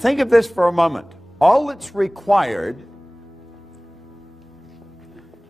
think of this for a moment. All that's required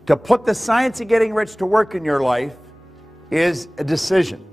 to put the science of getting rich to work in your life is a decision.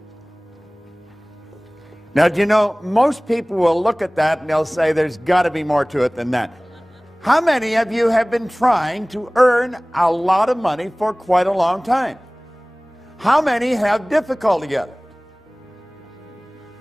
Now, do you know, most people will look at that and they'll say there's got to be more to it than that. How many of you have been trying to earn a lot of money for quite a long time? How many have difficulty at it?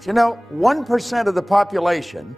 Do You know, 1% of the population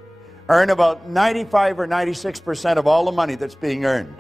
earn about 95 or 96% of all the money that's being earned.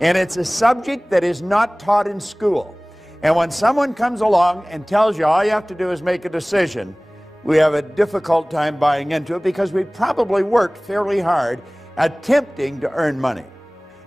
And it's a subject that is not taught in school. And when someone comes along and tells you all you have to do is make a decision, we have a difficult time buying into it because we probably worked fairly hard attempting to earn money.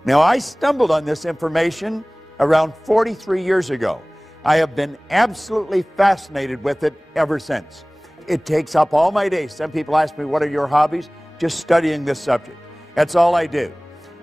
Now, I stumbled on this information around 43 years ago. I have been absolutely fascinated with it ever since. It takes up all my days. Some people ask me, What are your hobbies? Just studying this subject. That's all I do.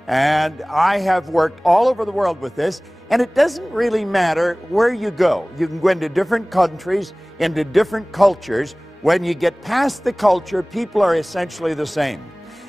And I have worked all over the world with this, and it doesn't really matter where you go. You can go into different countries, into different cultures. When you get past the culture, people are essentially the same.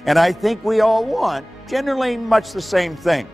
And I think we all want generally much the same thing.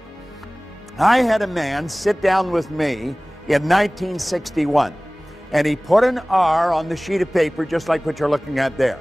I had a man sit down with me in 1961, and he put an R on the sheet of paper just like what you're looking at there.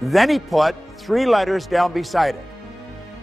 Then he put three letters down beside it.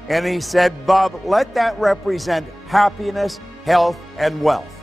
And he said, Bob, let that represent happiness, health, and wealth.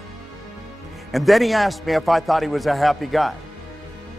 And then he asked me if I thought he was a happy guy.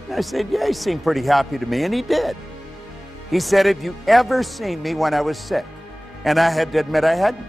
And I said, Yeah, he seemed pretty happy to me, and he did. He said, Have you ever seen me when I was sick? And I had to admit I hadn't.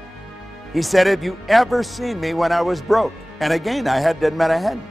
He said, Have you ever seen me when I was broke? And again, I had to admit I hadn't.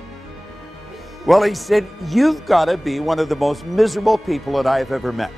Well, he said, You've got to be one of the most miserable people that I've ever met.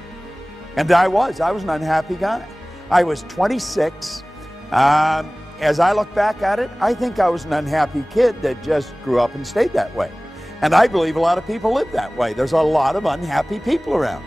And I was. I was an unhappy guy. I was 26. Um, as I look back at it, I think I was an unhappy kid that just grew up and stayed that way. And I believe a lot of people live that way. There's a lot of unhappy people around.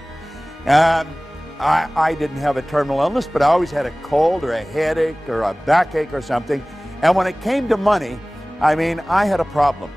Um, I, I didn't have a terminal illness, but I always had a cold or a headache or a backache or something. And when it came to money, I mean, I had a problem.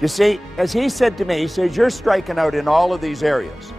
You see, as he said to me, he says, You're striking out in all of these areas.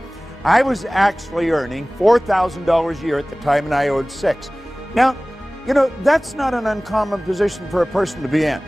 I was actually earning $4,000 a year at the time, and I owed six. Now, you know, that's not an uncommon position for a person to be in.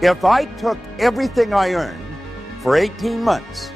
If I took everything I earned for 18 months,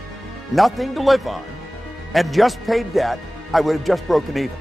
nothing to live on, and just paid debt, I would have just broken even.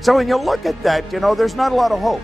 So when you look at that, you know, there's not a lot of hope.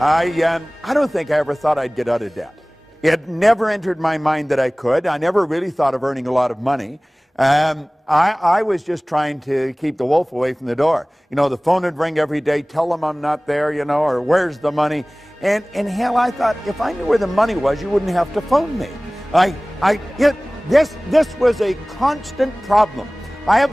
I, um, I don't think I ever thought I'd get out of debt. It never entered my mind that I could. I never really thought of earning a lot of money. Um, I, I, was just trying to keep the wolf away from the door. You know, the phone would ring every day, tell them I'm not there, you know, or where's the money? And, and hell, I thought if I knew where the money was, you wouldn't have to phone me. I, I, it, this, this was a constant problem. I have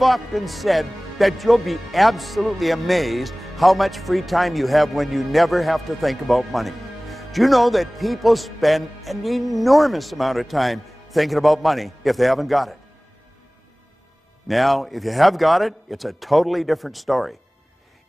often said that you'll be absolutely amazed how much free time you have when you never have to think about money. Do you know that people spend an enormous amount of time thinking about money if they haven't got it? Now, if you have got it, it's a totally different story.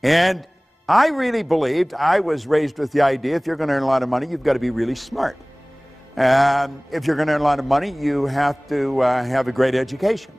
And I really believed, I was raised with the idea if you're going to earn a lot of money, you've got to be really smart. Um, if you're going to earn a lot of money, you have to uh, have a great education.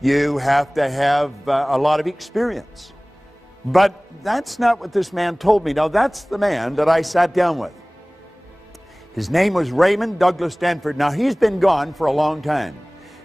You have to have uh, a lot of experience. But that's not what this man told me. Now, that's the man that I sat down with. His name was Raymond Douglas Stanford. Now, he's been gone for a long time.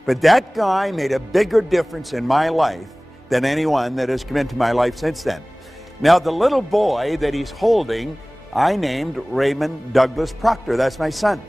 But that guy made a bigger difference in my life than anyone that has come into my life since then. Now, the little boy that he's holding, I named Raymond Douglas Proctor. That's my son.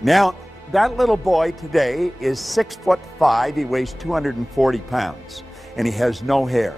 Now, that little boy today is six foot five. He weighs 240 pounds, and he has no hair.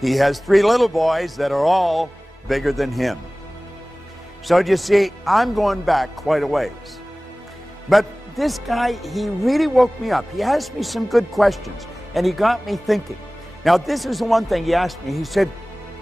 He has three little boys that are all bigger than him. So, you see, I'm going back quite a ways. But this guy, he really woke me up. He asked me some good questions, and he got me thinking. Now, this is the one thing he asked me. He said,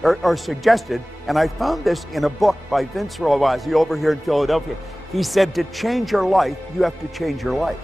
or, or suggested, and I found this in a book by Vince Rowazi over here in Philadelphia. He said, to change your life, you have to change your life.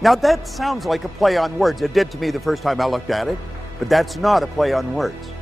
Now, that sounds like a play on words. It did to me the first time I looked at it, but that's not a play on words.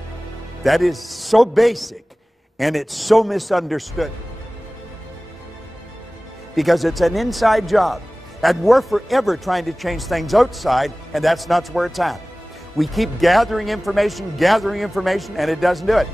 That is so basic, and it's so misunderstood because it's an inside job. And we're forever trying to change things outside, and that's not where it's at. We keep gathering information, gathering information, and it doesn't do it.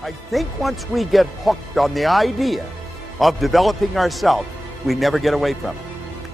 I think once we get hooked on the idea of developing ourselves, we never get away from it.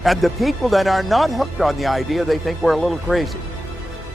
And the people that are not hooked on the idea, they think we're a little crazy.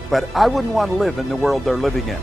But I wouldn't want to live in the world they're living in.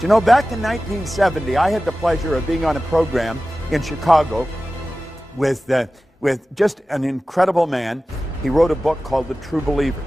You know, back in 1970, I had the pleasure of being on a program in Chicago with, uh, with just an incredible man. He wrote a book called The True Believer,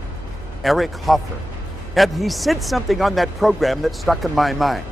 Eric Hoffer. And he said something on that program that stuck in my mind.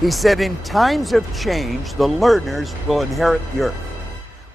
He said, In times of change, the learners will inherit the earth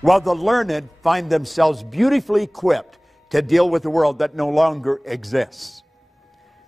while the learned find themselves beautifully equipped to deal with a world that no longer exists.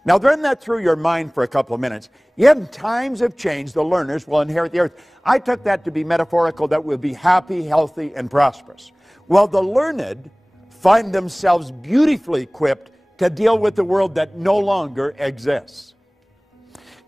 Now, run that through your mind for a couple of minutes. Yet, in times of change, the learners will inherit the earth. I took that to be metaphorical, that we'll be happy, healthy, and prosperous. While the learned find themselves beautifully equipped to deal with the world that no longer exists.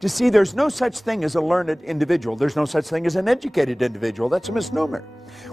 You see, there's no such thing as a learned individual. There's no such thing as an educated individual. That's a misnomer.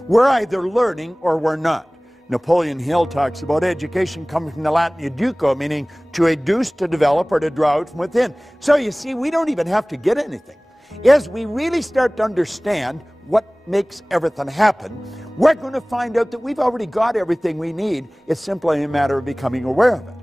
We're either learning or we're not. Napoleon Hill talks about education coming from the Latin educo, meaning to educe, to develop, or to draw out from within. So you see, we don't even have to get anything. As we really start to understand what makes everything happen, we're going to find out that we've already got everything we need. It's simply a matter of becoming aware of it.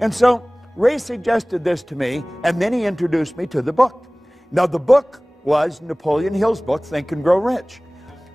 And so Ray suggested this to me, and then he introduced me to the book. Now, the book was Napoleon Hill's book, Think and Grow Rich.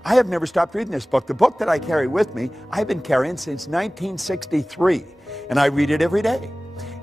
I have never stopped reading this book. The book that I carry with me, I've been carrying since 1963, and I read it every day.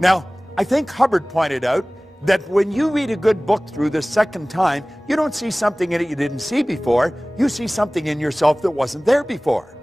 Now, I think Hubbard pointed out that when you read a good book through the second time, you don't see something in it you didn't see before. You see something in yourself that wasn't there before.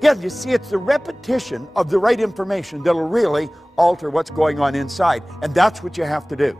Yeah, you see, it's the repetition of the right information that'll really alter what's going on inside. And that's what you have to do.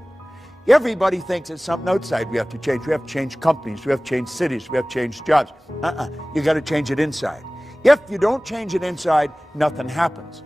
Everybody thinks it's something outside we have to change. We have to change companies. We have to change cities. We have to change jobs. Uh-uh. You got to change it inside. If you don't change it inside, nothing happens.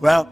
Well,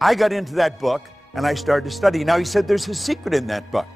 I got into that book and I started to study. Now, he said there's a secret in that book.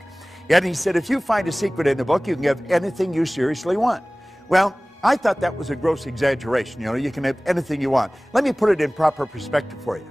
And he said, if you find a secret in the book, you can have anything you seriously want. Well, I thought that was a gross exaggeration. You know, you can have anything you want. Let me put it in proper perspective for you.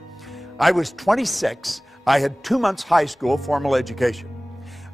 I was 26. I had two months high school formal education.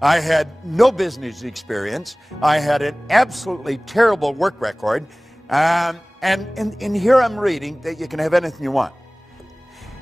I had no business experience. I had an absolutely terrible work record. Um, and, and, and here I'm reading that you can have anything you want.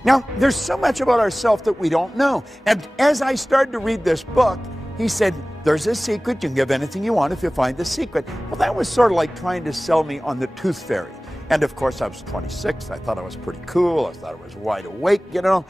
Now, there's so much about ourselves that we don't know. And as I started to read this book, he said, There's a secret. You can give anything you want if you find the secret. Well, that was sort of like trying to sell me on the tooth fairy. And of course, I was 26. I thought I was pretty cool. I thought I was wide awake, you know.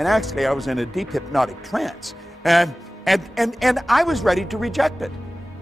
And actually, I was in a deep hypnotic trance. And, and, and, and I was ready to reject it.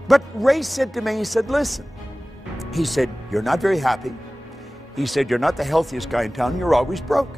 But Ray said to me, he said, listen, he said, you're not very happy. He said, you're not the healthiest guy in town. You're always broke.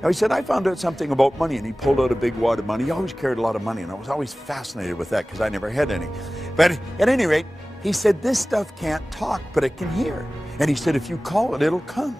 Now, he said, I found out something about money, and he pulled out a big wad of money. He always carried a lot of money, and I was always fascinated with that because I never had any. But at any rate, he said, this stuff can't talk, but it can hear. And he said, if you call it, it'll come.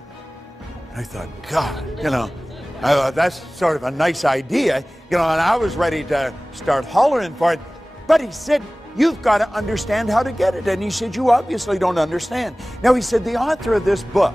And I thought, God, you know, thought, that's sort of a nice idea, you know, and I was ready to start hollering for it. But he said, you've got to understand how to get it. And he said, you obviously don't understand. Now, he said, the author of this book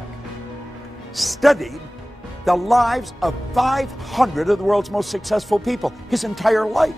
studied the lives of 500 of the world's most successful people, his entire life.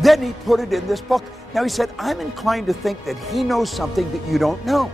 Then he put it in this book. Now, he said, I'm inclined to think that he knows something that you don't know.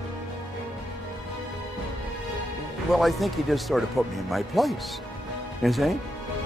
Well, I think he just sort of put me in my place. You see?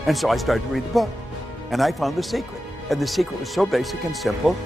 And so I started to read the book. And I found the secret. And the secret was so basic and simple,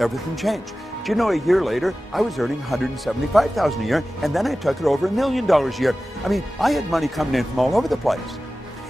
everything changed. Do you know a year later, I was earning 175,000 a year, and then I took it over a million dollars a year. I mean, I had money coming in from all over the place.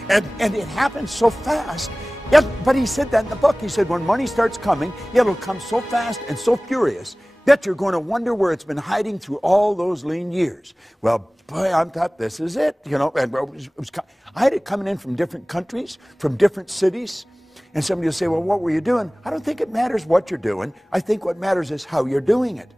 And, and it happened so fast. Yeah, but he said that in the book. He said, when money starts coming, it'll come so fast and so furious that you're going to wonder where it's been hiding through all those lean years. Well, boy, I thought this is it, you know. And it was, it was, I had it coming in from different countries, from different cities. And somebody will say, well, what were you doing? I don't think it matters what you're doing. I think what matters is how you're doing it.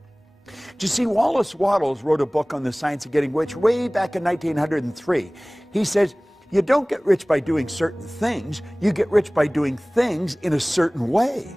Do you see, Wallace Wattles wrote a book on the science of getting rich way back in 1903. He says, you don't get rich by doing certain things. You get rich by doing things in a certain way.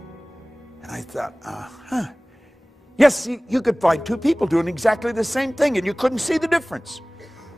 And I thought, uh-huh. Yes, you could find two people doing exactly the same thing and you couldn't see the difference.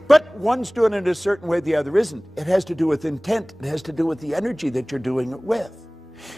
But one's doing it a certain way, the other isn't. It has to do with intent, it has to do with the energy that you're doing it with.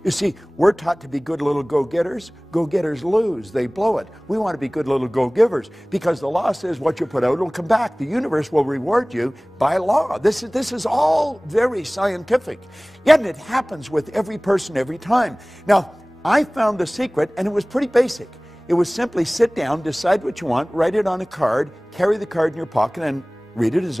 You see, we're taught to be good little go getters. Go getters lose, they blow it. We want to be good little go givers because the law says what you put out will come back. The universe will reward you by law. This is, this is all very scientific. Yet it happens with every person every time. Now, I found the secret, and it was pretty basic. It was simply sit down, decide what you want, write it on a card, carry the card in your pocket, and read it as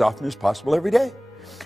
often as possible every day.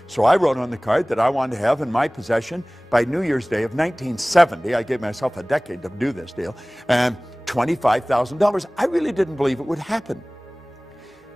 So I wrote on the card that I wanted to have in my possession by New Year's Day of 1970. I gave myself a decade to do this deal. And $25,000. I really didn't believe it would happen.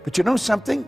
But you know something?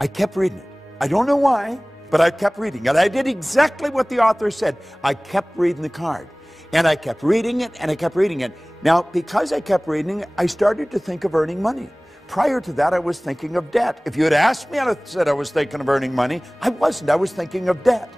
I kept reading it. I don't know why, but I kept reading it. I did exactly what the author said. I kept reading the card. And I kept reading it and I kept reading it. Now, because I kept reading it, I started to think of earning money. Prior to that, I was thinking of debt. If you had asked me, I'd said I was thinking of earning money. I wasn't. I was thinking of debt.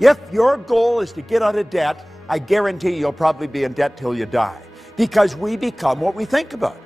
If your goal is to get out of debt, I guarantee you'll probably be in debt till you die because we become what we think about.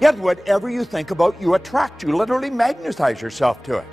Yet, whatever you think about, you attract. You literally magnetize yourself to it.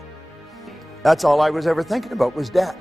That's all I was ever thinking about was debt.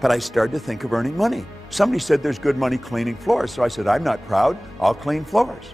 But I started to think of earning money. Somebody said there's good money cleaning floors. So I said, I'm not proud. I'll clean floors.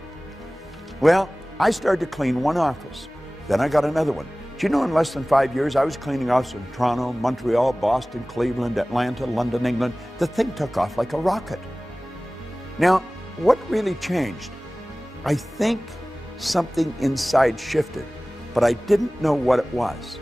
Well, I started to clean one office. Then I got another one. Do you know in less than five years, I was cleaning offices in Toronto, Montreal, Boston, Cleveland, Atlanta, London, England. The thing took off like a rocket. Now, what really changed? I think something inside shifted, but I didn't know what it was.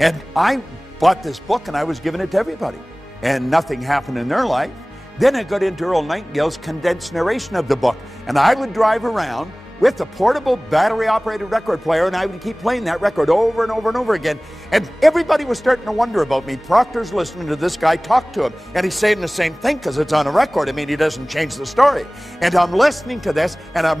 And I bought this book and I was giving it to everybody, and nothing happened in their life. Then I got into Earl Nightingale's condensed narration of the book, and I would drive around with a portable battery operated record player, and I would keep playing that record over and over and over again. And everybody was starting to wonder about me. Proctor's listening to this guy talk to him, and he's saying the same thing because it's on a record. I mean, he doesn't change the story. And I'm listening to this, and I'm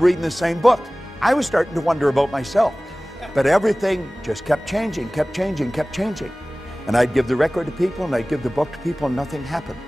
reading the same book. I was starting to wonder about myself. But everything just kept changing, kept changing, kept changing. And I'd give the record to people, and I'd give the book to people, and nothing happened.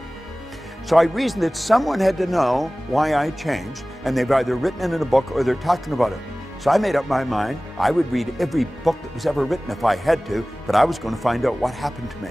So I reasoned that someone had to know why I changed, and they've either written it in a book or they're talking about it. So I made up my mind I would read every book that was ever written if I had to, but I was going to find out what happened to me.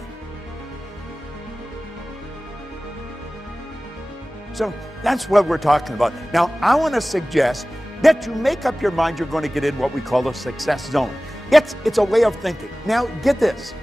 So that's what we're talking about. Now, I want to suggest that you make up your mind you're going to get in what we call the success zone. It's, it's a way of thinking. Now, get this.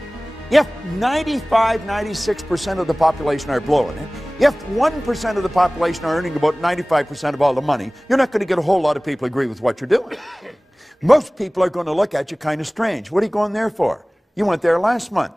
If 95, 96% of the population are blowing it, if 1% of the population are earning about 95% of all the money, you're not going to get a whole lot of people agree with what you're doing. Most people are going to look at you kind of strange. What are you going there for? You went there last month.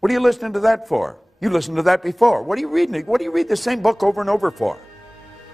What are you listening to that for? You listened to that before. What are you reading? What do you read the same book over and over for?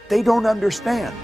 They don't understand.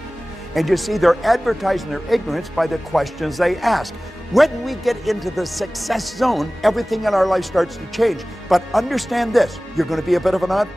And you see, they're advertising their ignorance by the questions they ask. When we get into the success zone, everything in our life starts to change. But understand this you're going to be a bit of an odd.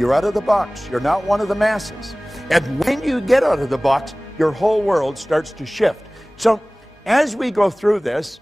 You're out of the box. You're not one of the masses. And when you get out of the box, your whole world starts to shift. So, as we go through this,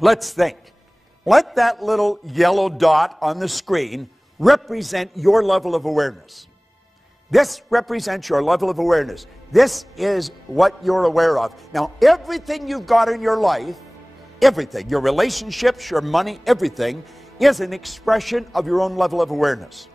let's think. Let that little yellow dot on the screen represent your level of awareness. This represents your level of awareness. This is what you're aware of. Now, everything you've got in your life, everything, your relationships, your money, everything, is an expression of your own level of awareness.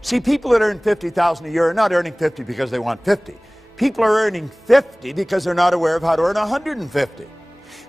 See, people that earn 50,000 a year are not earning 50 because they want 50. People are earning 50 because they're not aware of how to earn 150.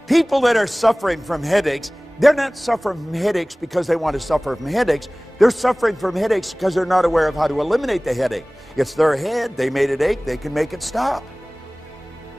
People that are suffering from headaches they're not suffering from headaches because they want to suffer from headaches. They're suffering from headaches because they're not aware of how to eliminate the headache. It's their head. They made it ache. They can make it stop.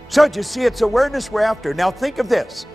So you see, it's awareness we're after. Now think of this.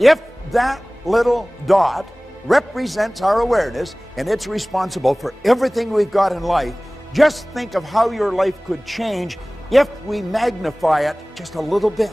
If that little dot represents our awareness and it's responsible for everything we've got in life, just think of how your life could change if we magnify it just a little bit.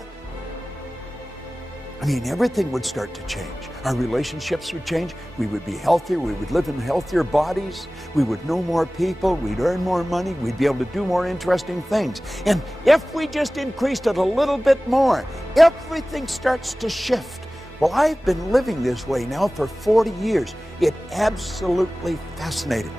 I mean, everything would start to change. Our relationships would change. We would be healthier. We would live in healthier bodies. We would know more people. We'd earn more money. We'd be able to do more interesting things. And if we just increased it a little bit more, everything starts to shift. Well, I've been living this way now for 40 years. It absolutely fascinating.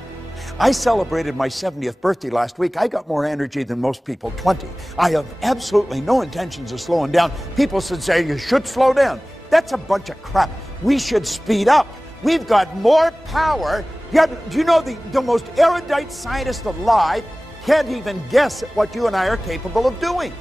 I celebrated my 70th birthday last week. I got more energy than most people 20. I have absolutely no intentions of slowing down. People should say you should slow down. That's a bunch of crap. We should speed up. We've got more power. do you know the, the most erudite scientist alive can't even guess at what you and I are capable of doing?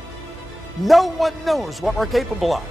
No one knows what we're capable of.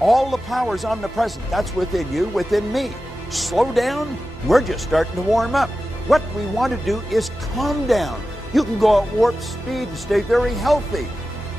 All the power is omnipresent. That's within you, within me. Slow down. We're just starting to warm up. What we want to do is calm down. You can go at warp speed and stay very healthy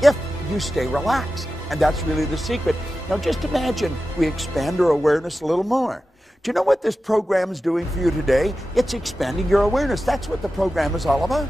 if you stay relaxed. And that's really the secret. Now, just imagine we expand our awareness a little more. Do you know what this program is doing for you today? It's expanding your awareness. That's what the program is all about.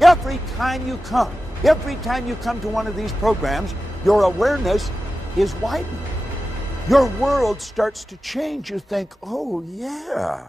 Every time you come, every time you come to one of these programs, your awareness is widened. Your world starts to change. You think, oh, yeah,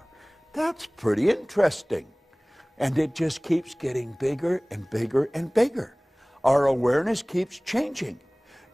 that's pretty interesting. And it just keeps getting bigger and bigger and bigger. Our awareness keeps changing.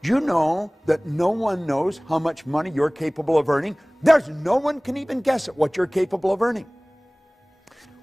You know that no one knows how much money you're capable of earning? There's no one can even guess at what you're capable of earning.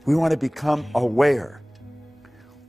We want to become aware.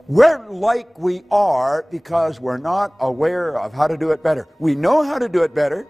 We're like we are because we're not aware of how to do it better. We know how to do it better.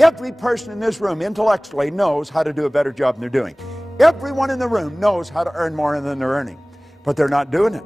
Every person in this room intellectually knows how to do a better job than they're doing. Everyone in the room knows how to earn more than they're earning, but they're not doing it.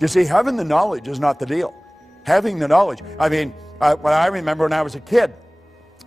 You see, having the knowledge is not the deal. Having the knowledge. I mean, I, well, I remember when I was a kid,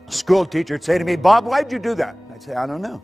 a school teacher would say to me, Bob, why'd you do that? I'd say, I don't know.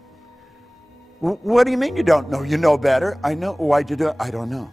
What do you mean you don't know? You know better. I know. Why'd you do it? I don't know.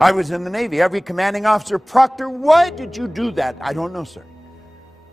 I was in the Navy. Every commanding officer, Proctor, why did you do that? I don't know, sir.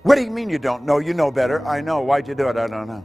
What do you mean you don't know? You know better. I know. Why'd you do it? I don't know.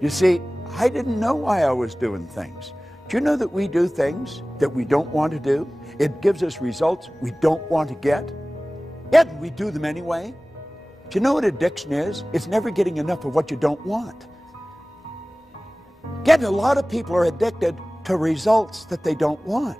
You see, I didn't know why I was doing things. Do you know that we do things that we don't want to do? It gives us results we don't want to get. Yet we do them anyway. Do you know what addiction is? It's never getting enough of what you don't want. Getting a lot of people are addicted to results that they don't want.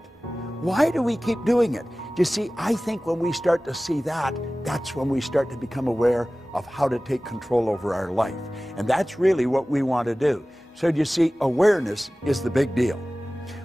Why do we keep doing it? You see, I think when we start to see that, that's when we start to become aware of how to take control over our life. And that's really what we want to do. So you see, awareness is the big deal.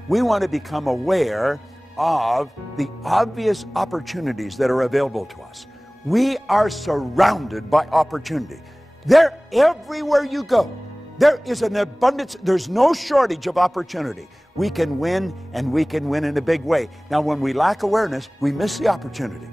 We want to become aware of the obvious opportunities that are available to us. We are surrounded by opportunity. They're everywhere you go. There is an abundance, there's no shortage of opportunity. We can win and we can win in a big way. Now, when we lack awareness, we miss the opportunity.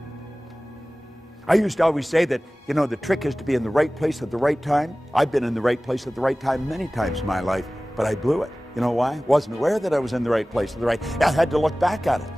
I used to always say that, you know, the trick is to be in the right place at the right time. I've been in the right place at the right time many times in my life, but I blew it. You know why? Wasn't aware that I was in the right place at the right. I had to look back at it.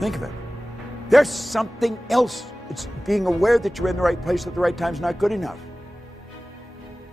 Think of it. There's something else. It's being aware that you're in the right place at the right time is not good enough.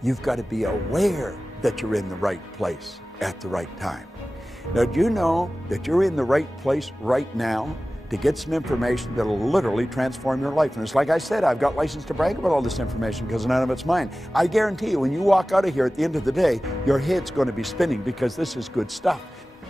You've got to be aware that you're in the right place at the right time. Now, do you know that you're in the right place right now to get some information that'll literally transform your life? And it's like I said, I've got license to brag about all this information because none of it's mine. I guarantee you, when you walk out of here at the end of the day, your head's going to be spinning because this is good stuff.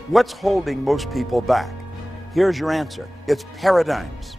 What's holding most people back? Here's your answer it's paradigms.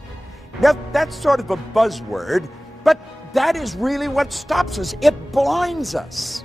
Now, that's sort of a buzzword, but that is really what stops us. It blinds us.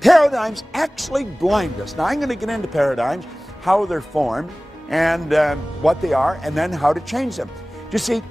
Paradigms actually blind us. Now, I'm going to get into paradigms, how they're formed, and uh, what they are, and then how to change them. You see,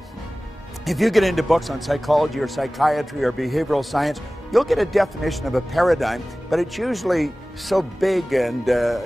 if you get into books on psychology or psychiatry or behavioral science, you'll get a definition of a paradigm, but it's usually so big and, uh,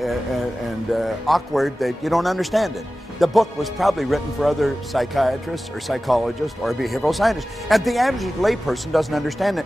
and uh, awkward that you don't understand it. The book was probably written for other psychiatrists or psychologists or behavioral scientists, and the average layperson doesn't understand it.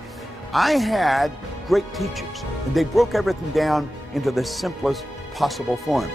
I had great teachers, and they broke everything down into the simplest possible form.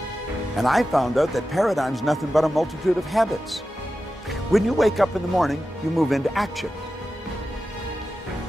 And I found out that paradigm's nothing but a multitude of habits. When you wake up in the morning, you move into action.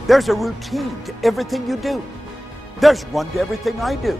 There's a routine to everything you do. There's one to everything I do.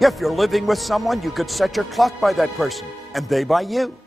If you're living with someone, you could set your clock by that person and they by you.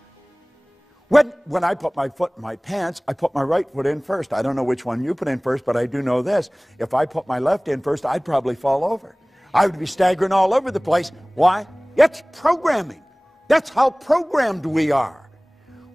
When, when I put my foot in my pants, I put my right foot in first. I don't know which one you put in first, but I do know this. If I put my left in first, I'd probably fall over. I would be staggering all over the place. Why? It's programming. That's how programmed we are.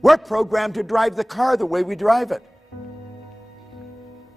We're programmed to drive the car the way we drive it.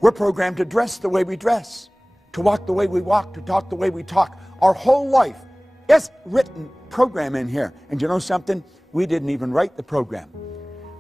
We're programmed to dress the way we dress, to walk the way we walk, to talk the way we talk. Our whole life is written program in here. And you know something? We didn't even write the program.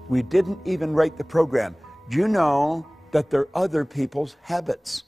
We didn't even write the program. Do you know that they're other people's habits?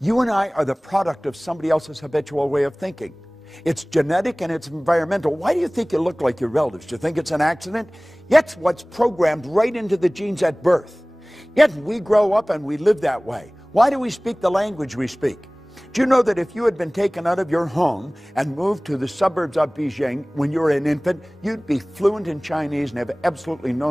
You and I are the product of somebody else's habitual way of thinking. It's genetic and it's environmental. Why do you think you look like your relatives? Do you think it's an accident? Yet what's programmed right into the genes at birth. Yet we grow up and we live that way. Why do we speak the language we speak? Do you know that if you had been taken out of your home and moved to the suburbs of Beijing when you were an infant, you'd be fluent in Chinese and have absolutely no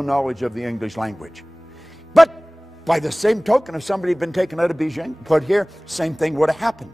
knowledge of the English language? But by the same token, if somebody had been taken out of Beijing, put here, same thing would have happened.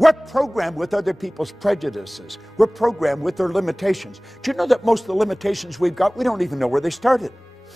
We're programmed with other people's prejudices. We're programmed with their limitations. Do you know that most of the limitations we've got, we don't even know where they started?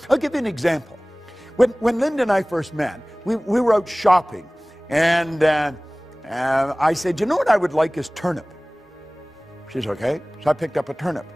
I'll give you an example. When, when Linda and I first met, we, we were out shopping, and uh, uh, I said, you know what I would like is turnip. She said, okay. So I picked up a turnip.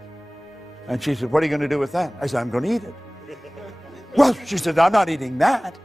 And she said, what are you going to do with that? I said, I'm going to eat it. well, she said, I'm not eating that.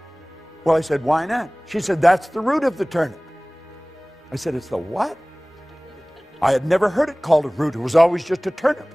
Well, I said, why not? She said, that's the root of the turnip. I said, it's the what? I had never heard it called a root. It was always just a turnip.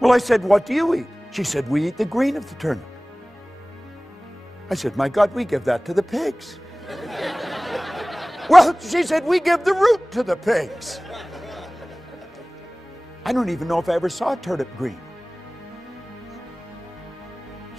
Well, I said, what do you eat? She said, we eat the green of the turnip. I said, my God, we give that to the pigs. well, she said, we give the root to the pigs. I don't even know if I ever saw a turnip green.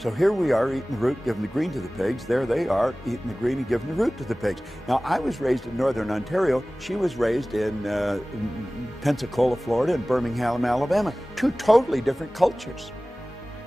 So here we are eating the root, giving the green to the pigs. There they are eating the green and giving the root to the pigs. Now, I was raised in northern Ontario. She was raised in, uh, in Pensacola, Florida, and Birmingham, Alabama. Two totally different cultures.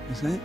You see?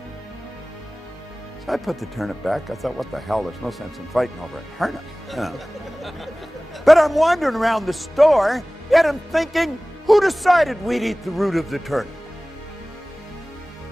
So I put the turnip back. I thought, what the hell? There's no sense in fighting over a turnip. You know. but I'm wandering around the store, yet I'm thinking, who decided we'd eat the root of the turnip?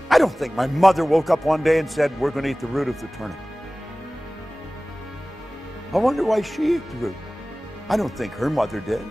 I don't think my mother woke up one day and said, We're going to eat the root of the turnip. I wonder why she ate the root. I don't think her mother did.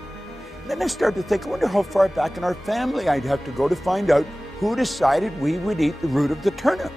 Then I started to think, I wonder how far back in our family I'd have to go to find out who decided we would eat the root of the turnip.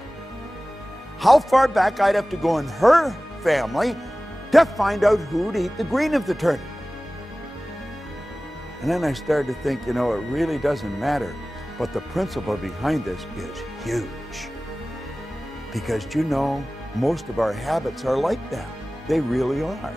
How far back I'd have to go in her family to find out who'd eat the green of the turnip. And then I started to think, you know, it really doesn't matter but the principle behind this is huge. Because you know, most of our habits are like that. They really are.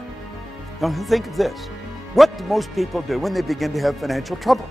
Now think of this. What do most people do when they begin to have financial trouble?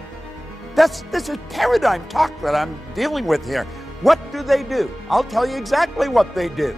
That's this is paradigm talk that I'm dealing with here. What do they do? I'll tell you exactly what they do.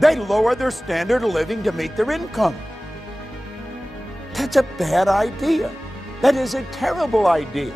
They lower their standard of living to meet their income. That's a bad idea. That is a terrible idea.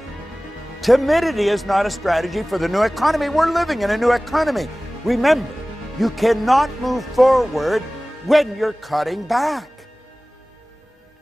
Timidity is not a strategy for the new economy. We're living in a new economy. Remember, you cannot move forward when you're cutting back.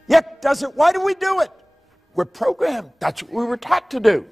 Yet, does it? Why do we do it? We're programmed. That's what we were taught to do.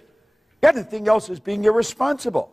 Anything else is being irresponsible.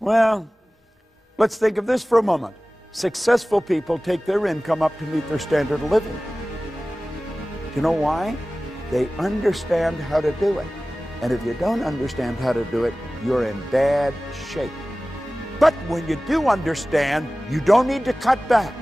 Well, let's think of this for a moment. Successful people take their income up to meet their standard of living. Do you know why? They understand how to do it. And if you don't understand how to do it, you're in bad shape. But when you do understand, you don't need to cut back.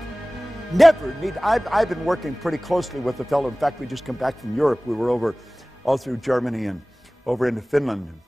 Never need. I've, I've been working pretty closely with a fellow. In fact, we just come back from Europe. We were over all through Germany and over into Finland.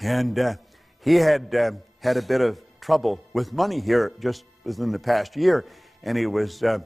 And uh, he had uh, had a bit of trouble with money here just within the past year. And he was uh,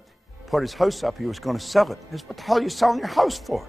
put his house up. He was going to sell it. He said, what the hell are you selling your house for?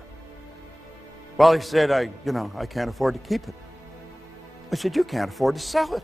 Well, he said, I, you know, I can't afford to keep it. I said, you can't afford to sell it.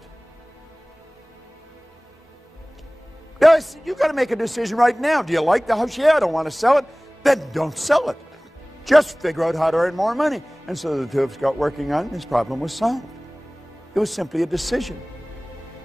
Now, I said, you got to make a decision right now. Do you like the house? Yeah, I don't want to sell it. Then don't sell it. Just figure out how to earn more money. And so the two of us got working on it, and his problem was solved. It was simply a decision.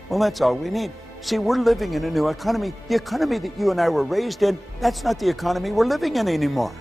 Well, that's all we need. See, we're living in a new economy. The economy that you and I were raised in, that's not the economy we're living in anymore.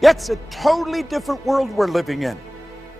It's a totally different world we're living in.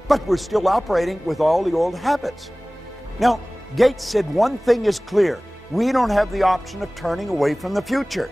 But we're still operating with all the old habits. Now, Gates said one thing is clear. We don't have the option of turning away from the future.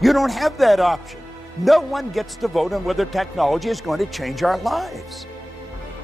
You don't have that option. No one gets to vote on whether technology is going to change our lives.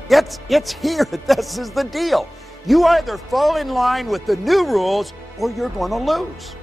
It's, it's here. This is the deal. You either fall in line with the new rules or you're going to lose.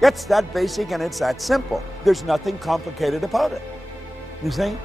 It's that basic and it's that simple. There's nothing complicated about it. You see?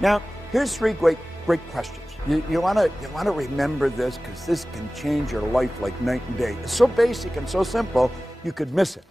Now, here's three great, great questions. You, you want to you wanna remember this because this can change your life like night and day. It's so basic and so simple, you could miss it.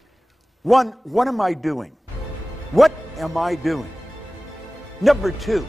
One, what am I doing? What am I doing? Number two,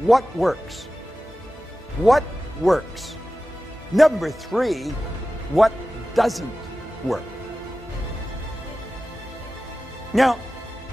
what works? What works? Number three, what doesn't work? Now,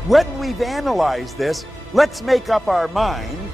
when we've analyzed this, let's make up our mind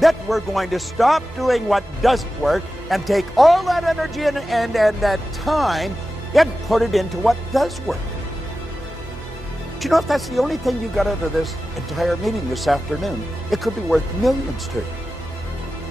that we're going to stop doing what doesn't work and take all that energy and, and, and that time and put it into what does work. Do you know if that's the only thing you got out of this entire meeting this afternoon? It could be worth millions to you.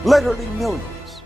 Literally millions.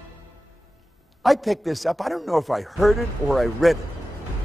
I picked this up. I don't know if I heard it or I read it,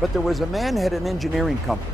but there was a man had an engineering company.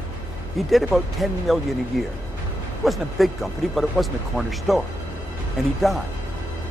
He did about 10 million a year. It wasn't a big company, but it wasn't a corner store. And he died.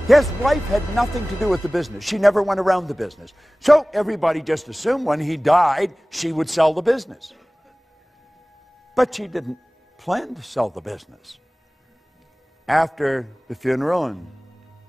His wife had nothing to do with the business. She never went around the business. So everybody just assumed when he died, she would sell the business. But she didn't plan to sell the business. After the funeral and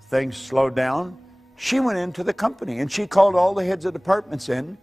things slowed down, she went into the company and she called all the heads of departments in,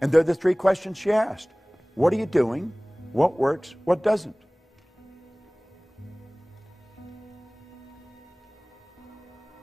and they're the three questions she asked What are you doing? What works? What doesn't?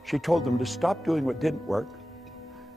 She told them to stop doing what didn't work,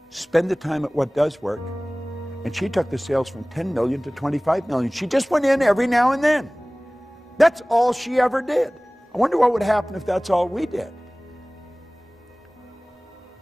spend the time at what does work, and she took the sales from 10 million to 25 million. She just went in every now and then. That's all she ever did. I wonder what would happen if that's all we did.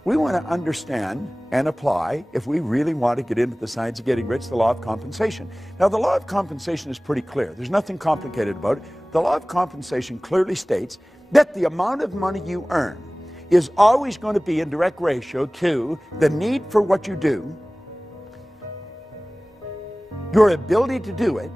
We want to understand and apply, if we really want to get into the science of getting rich, the law of compensation. Now, the law of compensation is pretty clear. There's nothing complicated about it. The law of compensation clearly states that the amount of money you earn is always going to be in direct ratio to the need for what you do, your ability to do it,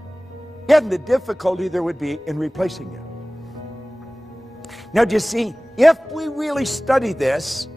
and the difficulty there would be in replacing you. Now, do you see, if we really study this,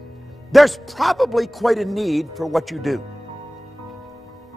there's probably quite a need for what you do.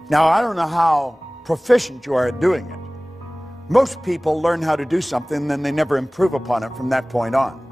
Now, I don't know how proficient you are at doing it. Most people learn how to do something, then they never improve upon it from that point on.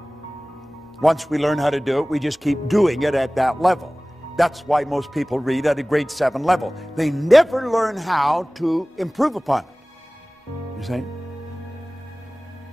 Once we learn how to do it, we just keep doing it at that level. That's why most people read at a grade 7 level. They never learn how to improve upon it. You see?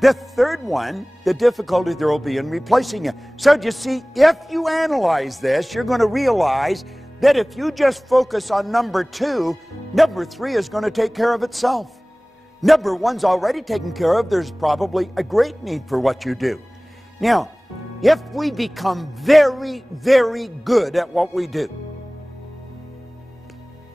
The third one, the difficulty there will be in replacing it. So you see, if you analyze this, you're going to realize that if you just focus on number two, number three is going to take care of itself. Number one's already taken care of. There's probably a great need for what you do. Now, if we become very, very good at what we do,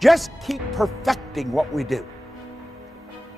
just keep perfecting what we do.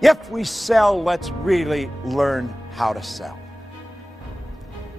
If we sell, let's really learn how to sell.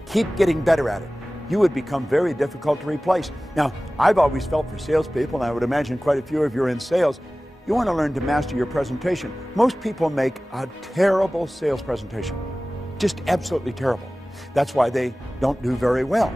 Keep getting better at it. You would become very difficult to replace. Now, I've always felt for salespeople, and I would imagine quite a few of you are in sales, you want to learn to master your presentation. Most people make a terrible sales presentation, just absolutely terrible. That's why they don't do very well.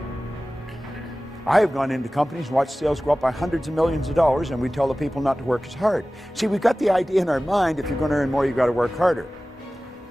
I have gone into companies and watched sales go up by hundreds of millions of dollars, and we tell the people not to work as hard. See, we've got the idea in our mind if you're going to earn more, you've got to work harder.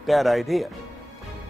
Bad idea.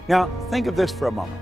Now, think of this for a moment.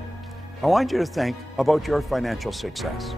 I want you to think about your financial success.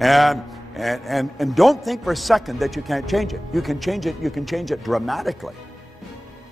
And, and, and, and don't think for a second that you can't change it. You can change it, you can change it dramatically.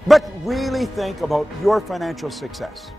But really think about your financial success.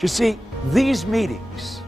You see, these meetings,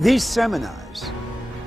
these seminars,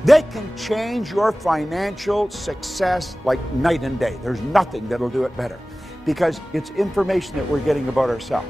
they can change your financial success like night and day. There's nothing that'll do it better because it's information that we're getting about ourselves.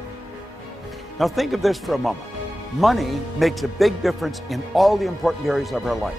Now, think of this for a moment. Money makes a big difference in all the important areas of our life.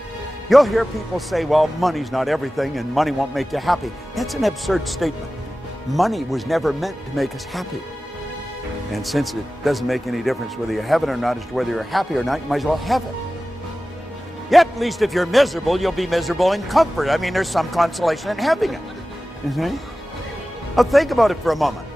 You'll hear people say, well, money's not everything and money won't make you happy. That's an absurd statement. Money was never meant to make us happy. And since it doesn't make any difference whether you have it or not as to whether you're happy or not, you might as well have it. Yet, at least if you're miserable, you'll be miserable in comfort. I mean, there's some consolation in having it. Mm-hmm. Now, think about it for a moment.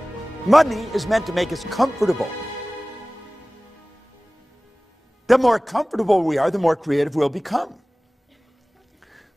Money is meant to make us comfortable. The more comfortable we are, the more creative we'll become.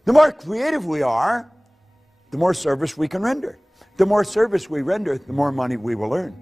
The more creative we are, the more service we can render. The more service we render, the more money we will earn.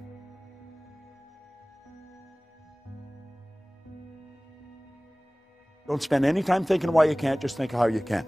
Don't spend any time thinking why you can't, just think how you can.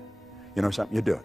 You know something, you do it.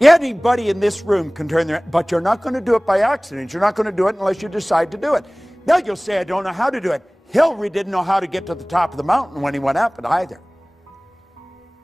Anybody in this room can turn their, but you're not going to do it by accident. You're not going to do it unless you decide to do it. Now you'll say, I don't know how to do it. Hillary didn't know how to get to the top of the mountain when he went up it either.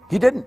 He didn't.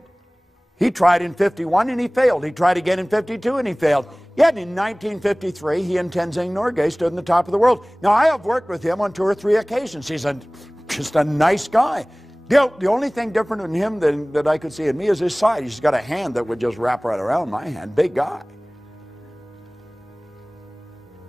He tried in 51 and he failed. He tried again in 52 and he failed. Yet in 1953, he and Tenzing Norgay stood on the top of the world. Now, I have worked with him on two or three occasions. He's a, just a nice guy. The, the only thing different in him than, that I could see in me is his side. He's got a hand that would just wrap right around my hand. Big guy.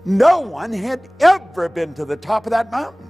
No one had ever been to the top of that mountain.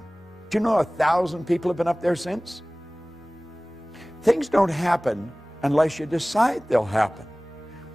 Do you know a thousand people have been up there since? Things don't happen unless you decide they'll happen.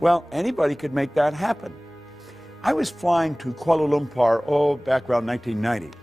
Well, anybody could make that happen. I was flying to Kuala Lumpur, oh, back around 1990.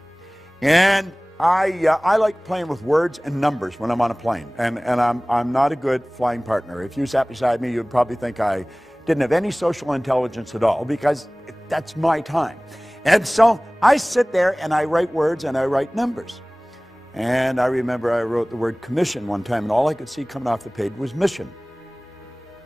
And I, uh, I like playing with words and numbers when I'm on a plane, and, and I'm, I'm not a good flying partner. If you sat beside me, you'd probably think I didn't have any social intelligence at all because that's my time. And so I sit there and I write words and I write numbers. And I remember I wrote the word commission one time, and all I could see coming off the page was mission.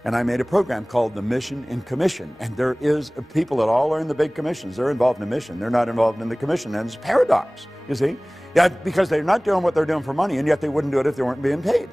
And I made a program called the Mission in Commission. And there is people that all are in the big commissions. They're involved in the mission. They're not involved in the commission. And it's a paradox, you see. Yeah, because they're not doing what they're doing for money, and yet they wouldn't do it if they weren't being paid.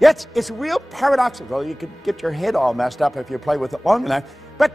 It's, it's real paradoxical. You could get your head all messed up if you play with it long enough. But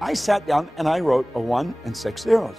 I sat down and I wrote a one and six zeros.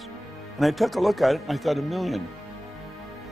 And I took a look at it and I thought a million.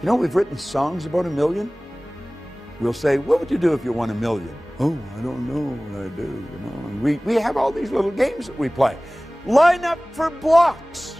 You know, we've written songs about a million. We'll say, what would you do if you won a million? Oh, I don't know what I do, you know. And we, we have all these little games that we play. Line up for blocks.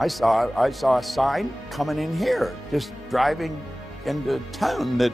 I saw, I saw a sign coming in here, just driving into town that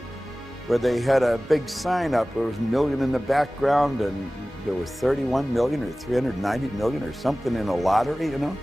where they had a big sign up. There was a million in the background, and there was 31 million or 390 million or something in a lottery, you know.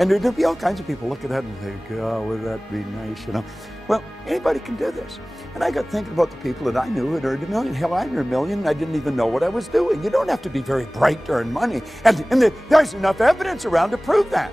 And there'd be all kinds of people look at that and think, oh, would that be nice, you know. Well, anybody can do this. And I got thinking about the people that I knew had earned a million. Hell, I earned a million and I didn't even know what I was doing. You don't have to be very bright to earn money. And, and the, there's enough evidence around to prove that.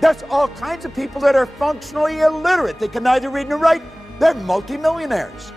There's all kinds of people that are functionally illiterate. They can neither read nor write. They're multimillionaires.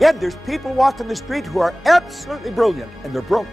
Yet there's people walking the street who are absolutely brilliant and they're broke.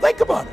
Think about it.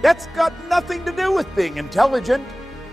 That's got nothing to do with being intelligent.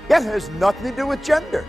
It has nothing to do with gender.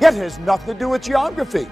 It has nothing to do with geography.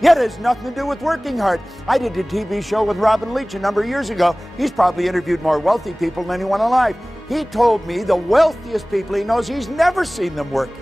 Yet it has nothing to do with working hard. I did a TV show with Robin Leach a number of years ago. He's probably interviewed more wealthy people than anyone alive. He told me the wealthiest people he knows, he's never seen them working.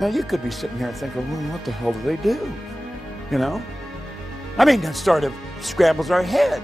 Now, you could be sitting here thinking, well, what the hell do they do? You know? I mean, that sort of scrambles our head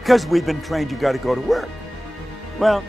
because we've been trained you got to go to work. Well,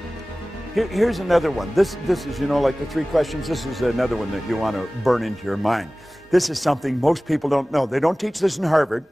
here, here's another one. This, this is, you know, like the three questions. This is another one that you want to burn into your mind. This is something most people don't know. They don't teach this in Harvard.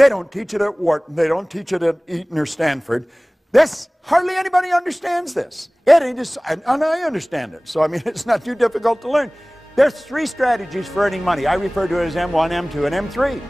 They don't teach it at Wharton. They don't teach it at Eton or Stanford. This, hardly anybody understands this. It is, and, I understand it. So, I mean, it's not too difficult to learn. There's three strategies for earning money. I refer to it as M1, M2, and M3.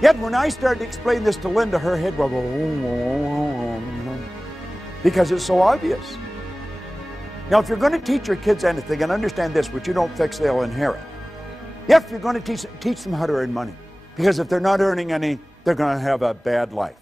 Yet when I started to explain this to Linda, her head would go, because it's so obvious. Now, if you're going to teach your kids anything, and understand this, which you don't fix, they'll inherit. If you're going to teach, teach them how to earn money. Because if they're not earning any, they're going to have a bad life.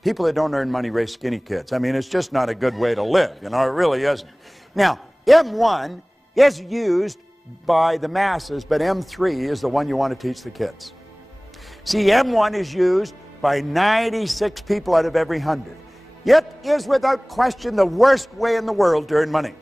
People that don't earn money raise skinny kids. I mean, it's just not a good way to live. You know, it really isn't. Now, M1 is used by the masses, but M3 is the one you want to teach the kids. See, M1 is used by 96 people out of every 100. It is without question the worst way in the world to earn money.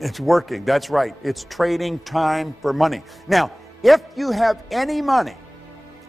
It's working, that's right. It's trading time for money. Now, if you have any money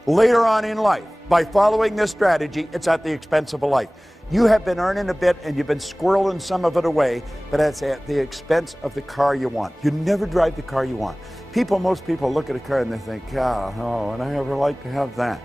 later on in life by following this strategy, it's at the expense of a life. You have been earning a bit and you've been squirreling some of it away, but it's at the expense of the car you want. You never drive the car you want. People, most people look at a car and they think, oh, oh, and I ever like to have that.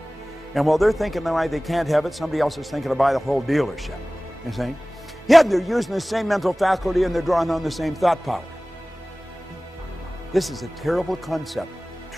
And while they're thinking why they can't have it, somebody else is thinking to buy the whole dealership. You see? Yeah, they're using the same mental faculty and they're drawing on the same thought power. This is a terrible concept.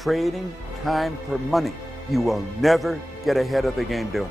Trading time for money. You will never get ahead of the game doing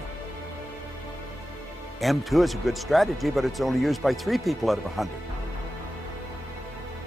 it. M2 is a good strategy, but it's only used by three people out of 100.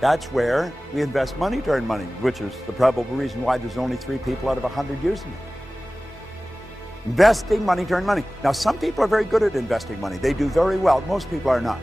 That's where we invest money to earn money, which is the probable reason why there's only three people out of a 100 using it. Investing money to earn money. Now, some people are very good at investing money. They do very well. Most people are not.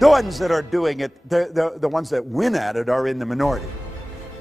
The ones that are doing it, the, the, the ones that win at it, are in the minority.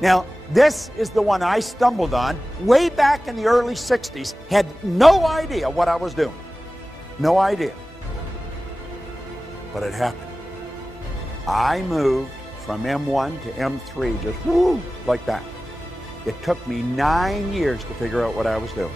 Now, this is the one I stumbled on way back in the early 60s. Had no idea what I was doing. No idea. But it happened. I moved from M1 to M3 just like that. It took me nine years to figure out what I was doing.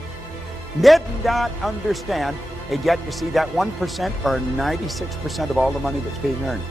Did not understand, and yet you see that 1% earn 96% of all the money that's being earned.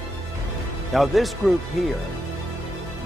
Now this group here,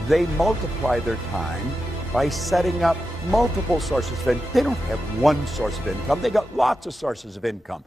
they multiply their time by setting up multiple sources of income. They don't have one source of income. They got lots of sources of income.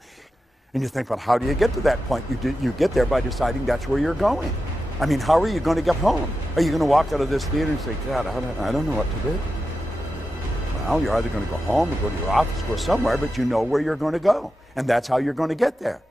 And you think, well, how do you get to that point? You, do, you get there by deciding that's where you're going. I mean, how are you going to get home? Are you going to walk out of this theater and say, God, I don't, I don't know what to do? Well, you're either going to go home or go to your office, go somewhere, but you know where you're going to go. And that's how you're going to get there.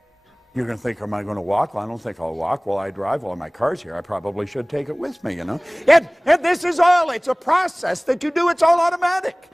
You're going to think, am I going to walk? Well, I don't think I'll walk. Well, I drive. Well, my car's here. I probably should take it with me, you know. And, and this is all, it's a process that you do. It's all automatic.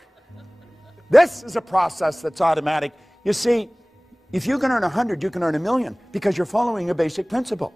This is a process that's automatic. You see, if you can earn a 100, you can earn a million because you're following a basic principle.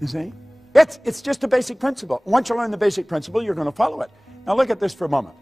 You see? It's, it's just a basic principle. Once you learn the basic principle, you're going to follow it. Now look at this for a moment.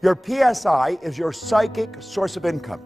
Your PSI is your psychic source of income.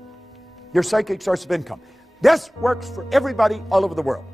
Your psychic source of income. This works for everybody all over the world.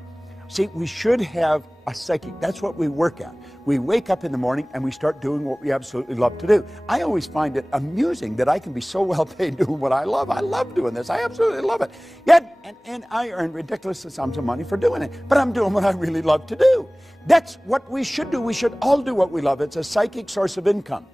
See, we should have a psychic. That's what we work at. We wake up in the morning and we start doing what we absolutely love to do. I always find it amusing that I can be so well paid doing what I love. I love doing this. I absolutely love it. Yet, and, and I earn ridiculous sums of money for doing it. But I'm doing what I really love to do. That's what we should do. We should all do what we love. It's a psychic source of income.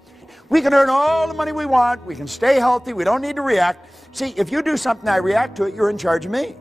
We can earn all the money we want. We can stay healthy. We don't need to react. See, if you do something, I react to it, you're in charge of me.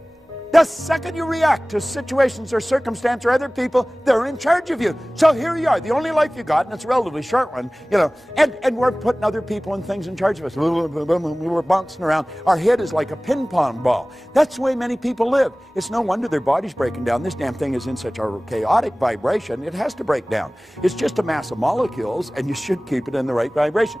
The second you react to situations or circumstance or other people, they're in charge of you. So here you are, the only life you got, and it's a relatively short one, you know, and, and we're putting other people and things in charge of us. We're bouncing around. Our head is like a ping pong ball. That's the way many people live. It's no wonder their body's breaking down. This damn thing is in such a chaotic vibration, it has to break down. It's just a mass of molecules, and you should keep it in the right vibration.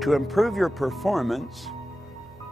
To improve your performance,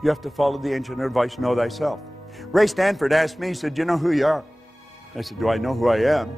you have to follow the ancient advice, know thyself. Ray Stanford asked me, he said, Do you know who you are? I said, do I know who I am?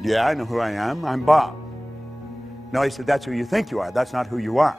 Yeah, I know who I am. I'm Bob. No, he said, that's who you think you are. That's not who you are.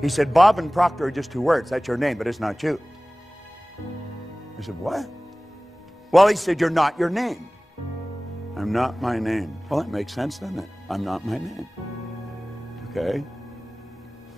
He said, Bob and Proctor are just two words. That's your name, but it's not you. I said, what? Well, he said, you're not your name. I'm not my name. Well, that makes sense, doesn't it? I'm not my name. Okay.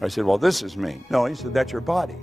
I said, well, this is me. No, he said, that's your body.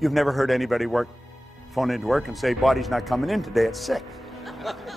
You've never heard anybody work phone into work and say, body's not coming in today, it's sick.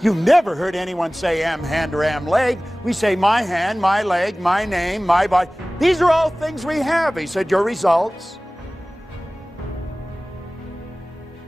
You never heard anyone say am hand or am leg. We say my hand, my leg, my name, my body. These are all things we have. He said, your results.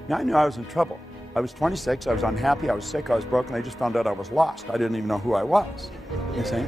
Now I knew I was in trouble. I was 26, I was unhappy, I was sick, I was broken, I just found out I was lost. I didn't even know who I was. You see?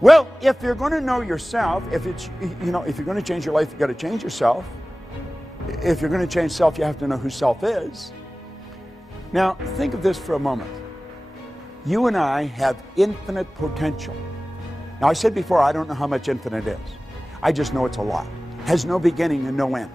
Well, if you're going to know yourself, if it's you know, if you're going to change your life, you've got to change yourself if you're going to change self, you have to know who self is. Now, think of this for a moment. You and I have infinite potential. Now, I said before, I don't know how much infinite is. I just know it's a lot. Has no beginning and no end.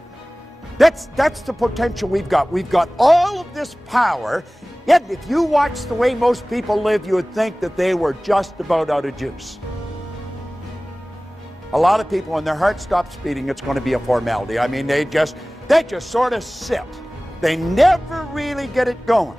That's, that's the potential we've got. We've got all of this power, yet if you watch the way most people live, you would think that they were just about out of juice. A lot of people, when their heart stops beating, it's going to be a formality. I mean, they just, they just sort of sit. They never really get it going.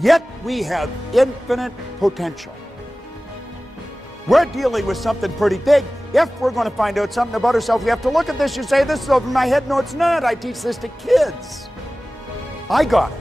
Yet we have infinite potential. We're dealing with something pretty big. If we're going to find out something about ourselves, we have to look at this. You say, This is over my head. No, it's not. I teach this to kids. I got it.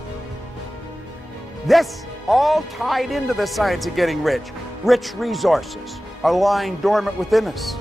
This all tied into the science of getting rich. Rich resources are lying dormant within us.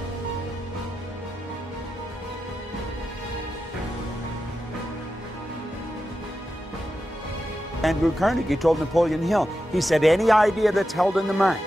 Andrew Carnegie told Napoleon Hill, he said, any idea that's held in the mind,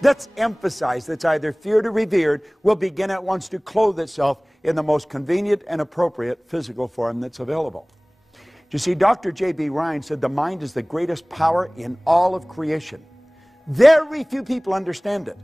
that's emphasized, that's either feared or revered, will begin at once to clothe itself in the most convenient and appropriate physical form that's available. You see, Dr. J.B. Rhine said the mind is the greatest power in all of creation. Very few people understand it.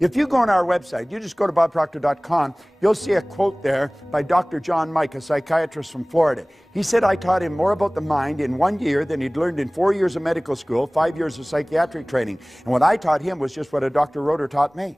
If you go on our website, you just go to bobproctor.com, you'll see a quote there by Dr. John Mike, a psychiatrist from Florida. He said, I taught him more about the mind in one year than he'd learned in four years of medical school, five years of psychiatric training. And what I taught him was just what a Dr. Roeder taught me.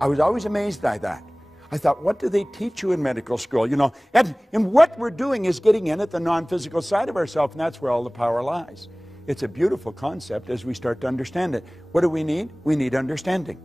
I was always amazed by that. I thought, what do they teach you in medical school? You know, and, and what we're doing is getting in at the non physical side of ourselves, and that's where all the power lies. It's a beautiful concept as we start to understand it. What do we need? We need understanding.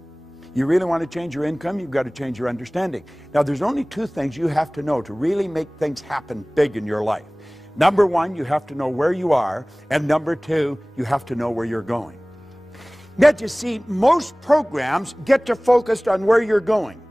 You really want to change your income, you've got to change your understanding. Now, there's only two things you have to know to really make things happen big in your life. Number one, you have to know where you are, and number two, you have to know where you're going. Now, you see, most programs get to focused on where you're going.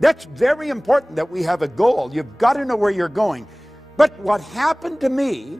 That's very important that we have a goal. You've got to know where you're going. But what happened to me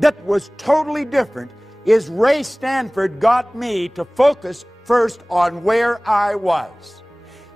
that was totally different is Ray Stanford got me to focus first on where I was.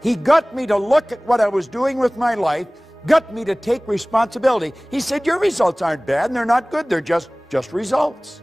He got me to look at what I was doing with my life, got me to take responsibility. He said, Your results aren't bad and they're not good, they're just, just results.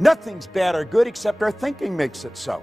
Nothing's bad or good except our thinking makes it so.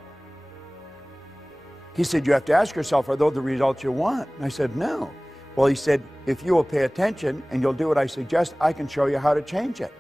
He said, You have to ask yourself, are those the results you want? And I said, No. Well, he said, If you will pay attention and you'll do what I suggest, I can show you how to change it.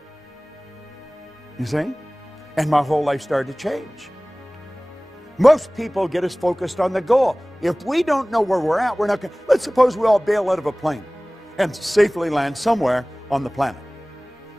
You see? And my whole life started to change. Most people get us focused on the goal. If we don't know where we're at, we're not going to. Let's suppose we all bail out of a plane and safely land somewhere on the planet.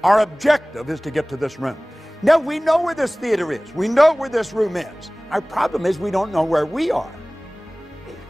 Our objective is to get to this room. Now, we know where this theater is, we know where this room is. Our problem is we don't know where we are.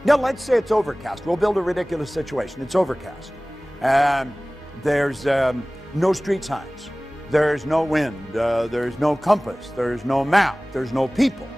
Now, let's say it's overcast. We'll build a ridiculous situation. It's overcast. Um, there's um, no street signs. There's no wind, uh, there's no compass, there's no map, there's no people.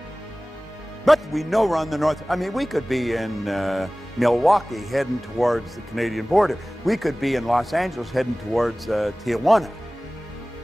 But we know we're on the north. I mean, we could be in uh, Milwaukee heading towards the Canadian border. We could be in Los Angeles heading towards uh, Tijuana.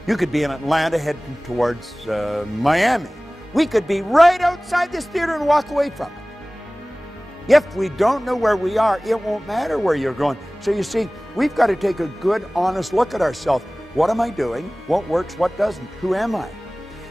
You could be in Atlanta heading towards uh, Miami. We could be right outside this theater and walk away from it. If we don't know where we are, it won't matter where you're going. So you see, we've got to take a good, honest look at ourselves. What am I doing? What works? What doesn't? Who am I?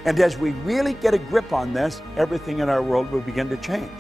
And as we really get a grip on this, everything in our world will begin to change.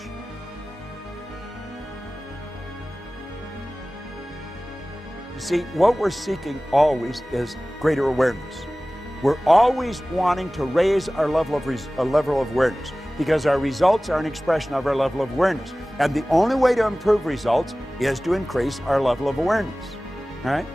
You see, what we're seeking always is greater awareness. We're always wanting to raise our level of, res- level of awareness because our results are an expression of our level of awareness. And the only way to improve results is to increase our level of awareness. All right?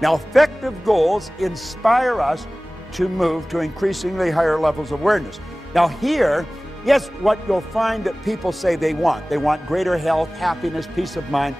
Now, effective goals inspire us to move to increasingly higher levels of awareness. Now, here, yes, what you'll find that people say they want they want greater health, happiness, peace of mind.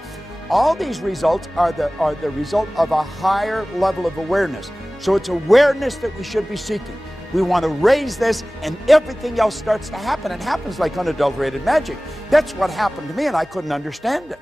All these results are the, are the result of a higher level of awareness. So it's awareness that we should be seeking. We want to raise this, and everything else starts to happen. It happens like unadulterated magic. That's what happened to me, and I couldn't understand it.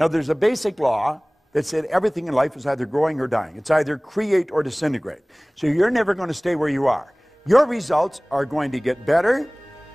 Now, there's a basic law that said everything in life is either growing or dying. It's either create or disintegrate. So you're never going to stay where you are. Your results are going to get better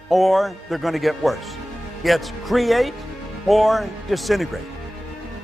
or they're going to get worse. It's create or disintegrate.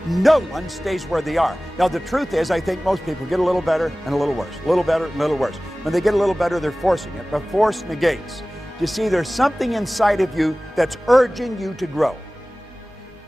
No one stays where they are. Now, the truth is, I think most people get a little better and a little worse, a little better and a little worse. When they get a little better, they're forcing it, but force negates. You see, there's something inside of you that's urging you to grow.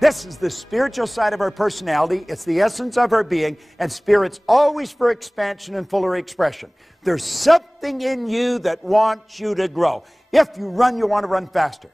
This is the spiritual side of our personality. It's the essence of our being, and spirit's always for expansion and fuller expression. There's something in you that wants you to grow. If you run, you want to run faster.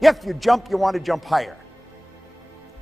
If you jump, you want to jump higher.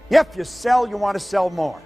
If you sell, you want to sell more.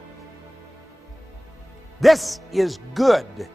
This is good.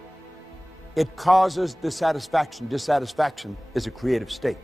It causes dissatisfaction. Dissatisfaction is a creative state.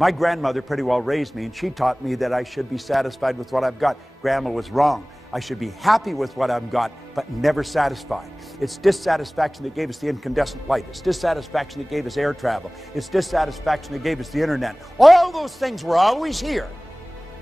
My grandmother pretty well raised me, and she taught me that I should be satisfied with what I've got. Grandma was wrong. I should be happy with what I've got, but never satisfied. It's dissatisfaction that gave us the incandescent light. It's dissatisfaction that gave us air travel. It's dissatisfaction that gave us the internet. All those things were always here.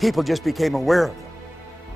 People just became aware of them.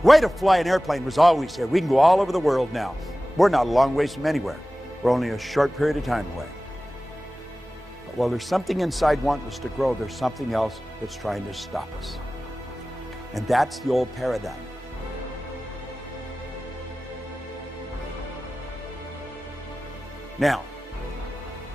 The way to fly an airplane was always here. We can go all over the world now. We're not a long ways from anywhere. We're only a short period of time away. While there's something inside wanting us to grow, there's something else that's trying to stop us. And that's the old paradigm. Now,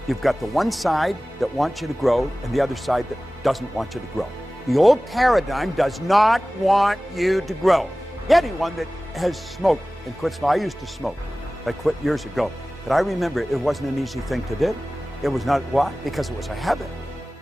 you've got the one side that wants you to grow and the other side that doesn't want you to grow. The old paradigm does not want you to grow. Anyone that has smoked and quit smoking, I used to smoke. I quit years ago. But I remember it wasn't an easy thing to do. It was not, why? Because it was a habit.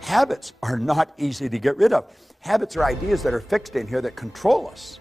Habits are not easy to get rid of. Habits are ideas that are fixed in here that control us.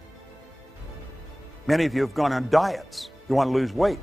Many of you have gone on diets. You want to lose weight.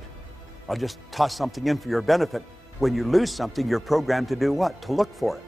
I'll just toss something in for your benefit. When you lose something, you're programmed to do what? To look for it.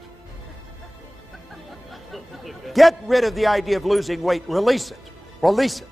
Get rid of the idea of losing weight. Release it. Release it.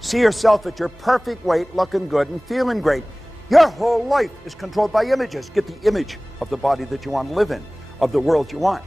See yourself at your perfect weight, looking good and feeling great. Your whole life is controlled by images. Get the image of the body that you want to live in, of the world you want.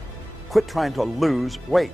Quit trying to lose weight.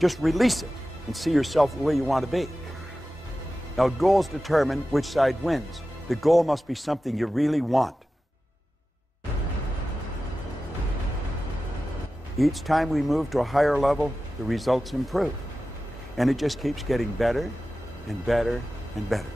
Just release it and see yourself the way you want to be. Now, goals determine which side wins. The goal must be something you really want. Each time we move to a higher level, the results improve. And it just keeps getting better and better and better.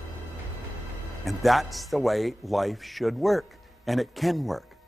And that's the way life should work. And it can work.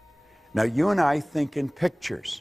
Now, you and I think in pictures.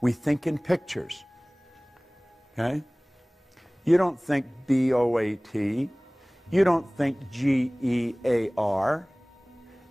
We think in pictures. Okay? You don't think B O A T. You don't think G E A R.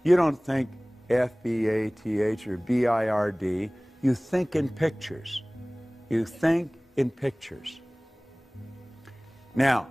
You don't think F B A T H or B I R D. You think in pictures. You think in pictures. Now,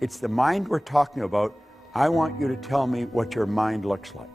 it's the mind we're talking about. I want you to tell me what your mind looks like.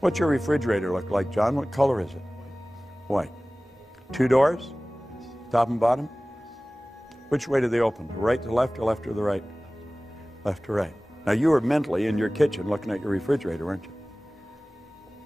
What's your refrigerator look like, John? What color is it? White. Two doors? Top and bottom? Which way do they open? Right to left or left to the right? Left to right. Now you were mentally in your kitchen looking at your refrigerator, weren't you?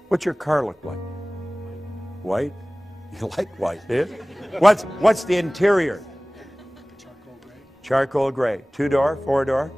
What's your car look like? White? You like white, you? What's, what's the interior? Charcoal gray. Charcoal gray. Two door, four door,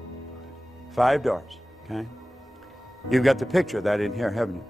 five doors. Okay? You've got the picture of that in here, haven't you?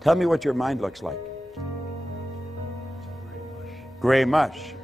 Tell me what your mind looks like. Gray mush.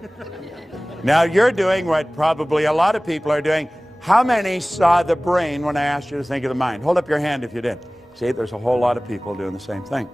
now you're doing what probably a lot of people are doing. How many saw the brain when I asked you to think of the mind? Hold up your hand if you did. See, there's a whole lot of people doing the same thing.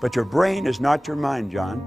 But your brain is not your mind, John.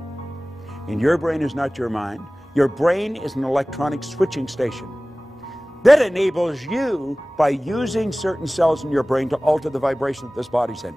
And your brain is not your mind. Your brain is an electronic switching station that enables you by using certain cells in your brain to alter the vibration that this body's in.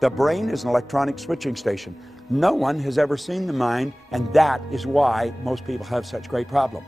The brain is an electronic switching station. No one has ever seen the mind, and that is why most people have such great problem.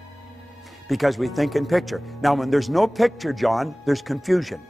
Because we think in picture. Now, when there's no picture, John, there's confusion.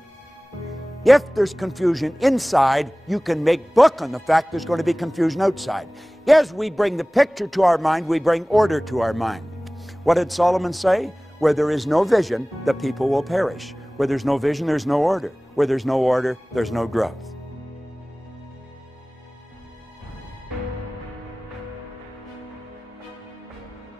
If there's confusion inside, you can make book on the fact there's going to be confusion outside. As we bring the picture to our mind, we bring order to our mind. What did Solomon say? Where there is no vision, the people will perish. Where there's no vision, there's no order. Where there's no order, there's no growth.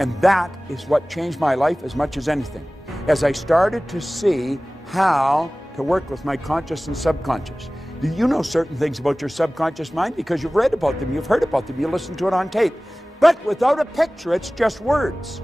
And that is what changed my life as much as anything. As I started to see how to work with my conscious and subconscious. Do you know certain things about your subconscious mind? Because you've read about them, you've heard about them, you listened to it on tape. But without a picture, it's just words.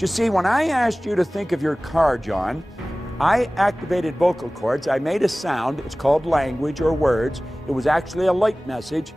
You see, when I asked you to think of your car, John, I activated vocal cords. I made a sound. It's called language or words. It was actually a light message.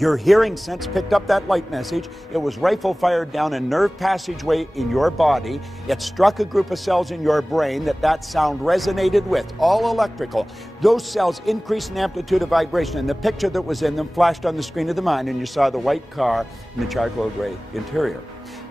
Your hearing sense picked up that light message. It was rifle fired down a nerve passageway in your body. It struck a group of cells in your brain that that sound resonated with, all electrical. Those cells increased in amplitude of vibration, and the picture that was in them flashed on the screen of the mind, and you saw the white car and the charcoal gray interior.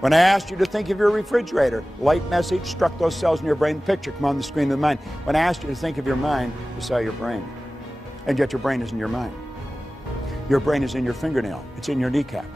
When I asked you to think of your refrigerator, light message struck those cells in your brain, picture come on the screen of the mind. When I asked you to think of your mind, you saw your brain. And yet your brain is in your mind. Your brain is in your fingernail. It's in your kneecap.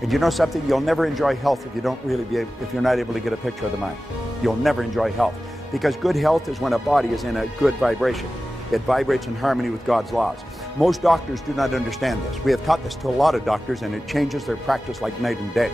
And you know something? You'll never enjoy health if you don't really be able, if you're not able to get a picture of the mind. You'll never enjoy health because good health is when a body is in a good vibration. It vibrates in harmony with God's laws. Most doctors do not understand this. We have taught this to a lot of doctors and it changes their practice like night and day.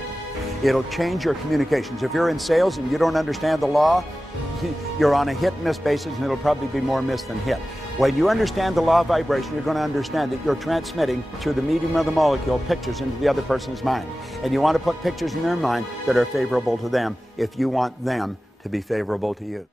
It'll change your communications. If you're in sales and you don't understand the law, you're on a hit and miss basis and it'll probably be more miss than hit. When you understand the law of vibration, you're going to understand that you're transmitting through the medium of the molecule pictures into the other person's mind. And you want to put pictures in their mind that are favorable to them if you want them to be favorable to you.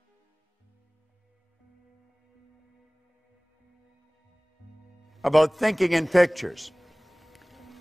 about thinking in pictures.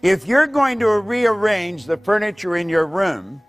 If you're going to rearrange the furniture in your room,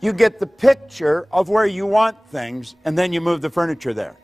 you get the picture of where you want things, and then you move the furniture there.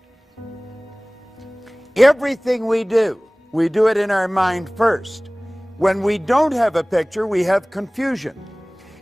Everything we do, we do it in our mind first. When we don't have a picture, we have confusion.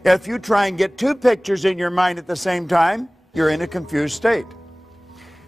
If you try and get two pictures in your mind at the same time, you're in a confused state.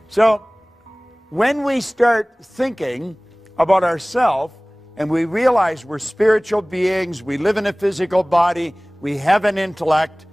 So, when we start thinking about ourselves and we realize we're spiritual beings, we live in a physical body, we have an intellect,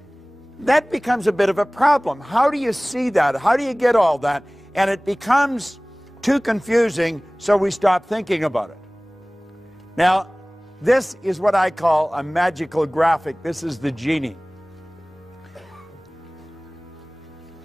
that becomes a bit of a problem. How do you see that? How do you get all that? And it becomes too confusing, so we stop thinking about it. Now, this is what I call a magical graphic. This is the genie.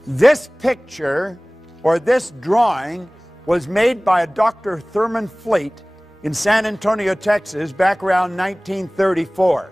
This picture or this drawing was made by a Dr. Thurman Fleet in San Antonio, Texas, back around 1934.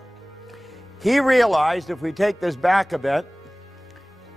He realized, if we take this back a bit,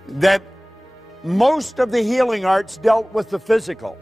that most of the healing arts dealt with the physical.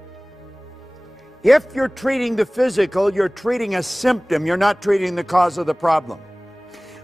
If you're treating the physical, you're treating a symptom, you're not treating the cause of the problem.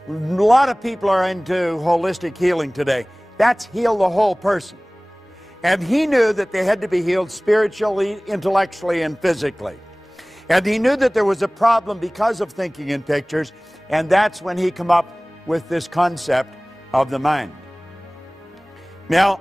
A lot of people are into holistic healing today. That's heal the whole person. And he knew that they had to be healed spiritually, intellectually, and physically. And he knew that there was a problem because of thinking in pictures, and that's when he came up with this concept of the mind. Now,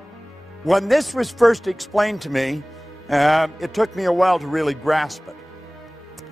when this was first explained to me, uh, it took me a while to really grasp it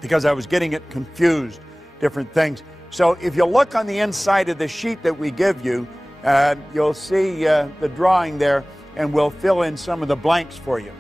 because I was getting it confused, different things. So if you look on the inside of the sheet that we give you, uh, you'll see uh, the drawing there, and we'll fill in some of the blanks for you.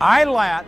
I let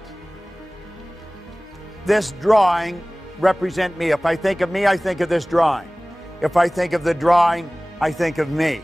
this drawing represent me. If I think of me, I think of this drawing. If I think of the drawing, I think of me.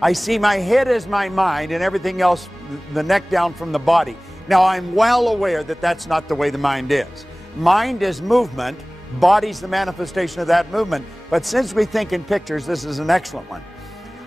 I see my head as my mind and everything else, the neck down from the body. Now, I'm well aware that that's not the way the mind is. Mind is movement, body's the manifestation of that movement. But since we think in pictures, this is an excellent one.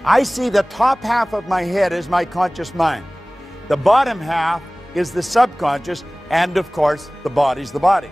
I see the top half of my head as my conscious mind. The bottom half is the subconscious, and of course, the body's the body.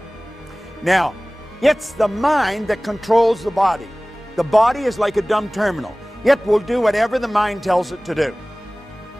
Now, it's the mind that controls the body. The body is like a dumb terminal. It will do whatever the mind tells it to do.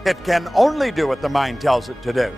It can only do what the mind tells it to do.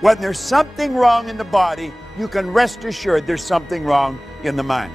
When there's something wrong in the body, you can rest assured there's something wrong in the mind.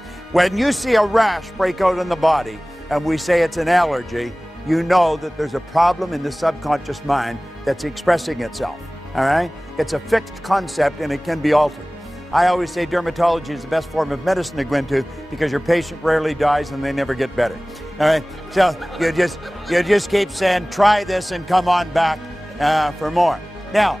When you see a rash break out in the body and we say it's an allergy, you know that there's a problem in the subconscious mind that's expressing itself. All right? It's a fixed concept and it can be altered. I always say dermatology is the best form of medicine to go into because your patient rarely dies and they never get better. All right, so you just you just keep saying try this and come on back uh, for more. Now,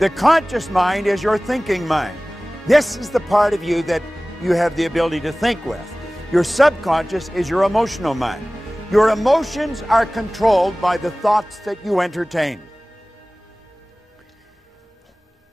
the conscious mind is your thinking mind. This is the part of you that you have the ability to think with. Your subconscious is your emotional mind. Your emotions are controlled by the thoughts that you entertain.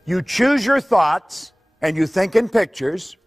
You choose your thoughts and you think in pictures.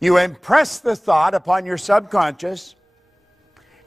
You impress the thought upon your subconscious,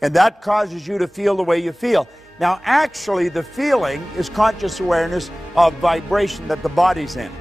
and that causes you to feel the way you feel. Now, actually, the feeling is conscious awareness of vibration that the body's in.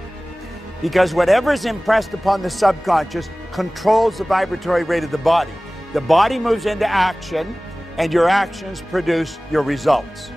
Because whatever is impressed upon the subconscious controls the vibratory rate of the body. The body moves into action, and your actions produce your results.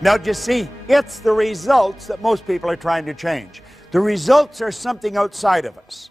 Now, just see, it's the results that most people are trying to change. The results are something outside of us.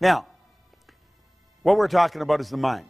Now, what we're talking about is the mind.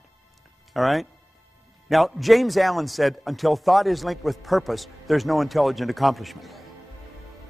All right? Now, James Allen said, until thought is linked with purpose, there's no intelligent accomplishment.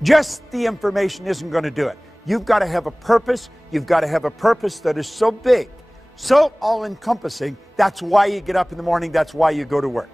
Just the information isn't going to do it. You've got to have a purpose. You've got to have a purpose that is so big, so all encompassing. That's why you get up in the morning. That's why you go to work.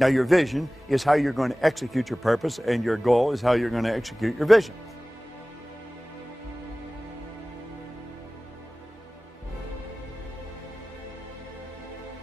Now, your vision is how you're going to execute your purpose, and your goal is how you're going to execute your vision.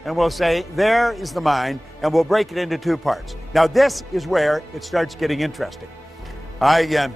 And we'll say, there is the mind, and we'll break it into two parts. Now, this is where it starts getting interesting. I uh,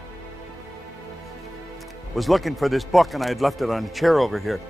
was looking for this book, and I had left it on a chair over here.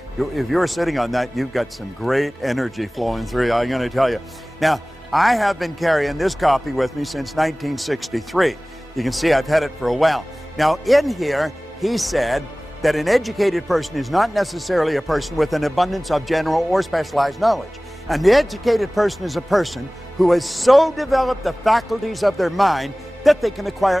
If you're sitting on that, you've got some great energy flowing through you, I'm going to tell you. Now, I have been carrying this copy with me since 1963. You can see I've had it for a while. Now, in here, he said that an educated person is not necessarily a person with an abundance of general or specialized knowledge. An educated person is a person who has so developed the faculties of their mind that they can acquire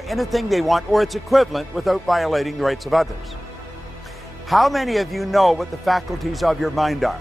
anything they want or its equivalent without violating the rights of others. How many of you know what the faculties of your mind are?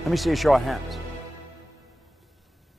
Let me see a show of hands.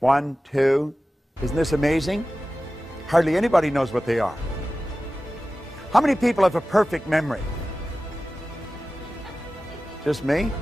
One, two. Isn't this amazing? Hardly anybody knows what they are. How many people have a perfect memory? Just me?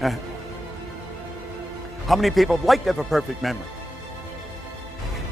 Uh, how many people would like to have a perfect memory?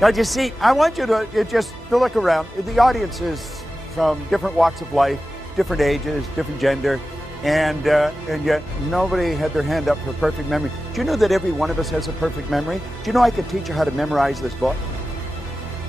Now, you see, I want you to just to look around. The audience is from different walks of life, different ages, different gender, and uh, and yet nobody had their hand up for perfect memory. Do you know that every one of us has a perfect memory? Do you know I could teach you how to memorize this book?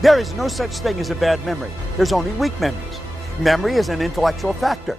There is no such thing as a bad memory. There's only weak memories. Memory is an intellectual factor.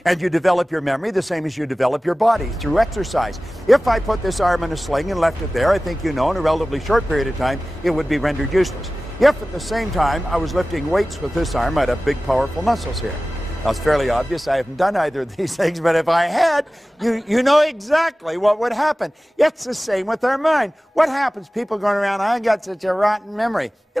And you develop your memory the same as you develop your body through exercise. If I put this arm in a sling and left it there, I think you know in a relatively short period of time, it would be rendered useless. If at the same time I was lifting weights with this arm, I'd have big, powerful muscles here. Now, it's fairly obvious I haven't done either of these things, but if I had, you, you know exactly what would happen. It's the same with our mind. What happens? People going around, I got such a rotten memory. You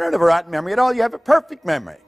don't have a rotten memory at all. You have a perfect memory.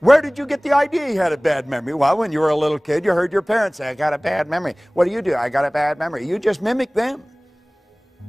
Where did you get the idea you had a bad memory? Well, when you were a little kid, you heard your parents say, I got a bad memory. What do you do? I got a bad memory. You just mimic them.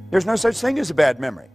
There's no such thing as a bad memory.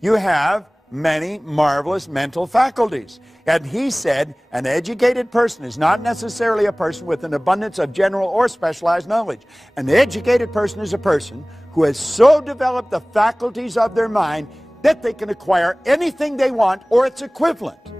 You have many marvelous mental faculties. And he said, an educated person is not necessarily a person with an abundance of general or specialized knowledge. An educated person is a person who has so developed the faculties of their mind that they can acquire anything they want or its equivalent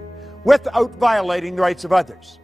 without violating the rights of others.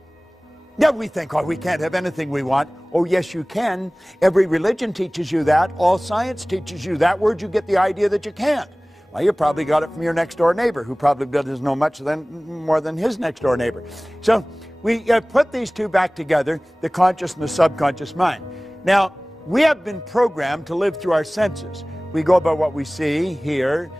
Now we think, oh, we can't have anything we want. Oh, yes, you can. Every religion teaches you that. All science teaches you that. Where'd you get the idea that you can't? Well, you probably got it from your next door neighbor, who probably doesn't know much than, more than his next door neighbor. So we uh, put these two back together the conscious and the subconscious mind. Now, we have been programmed to live through our senses. We go by what we see, hear,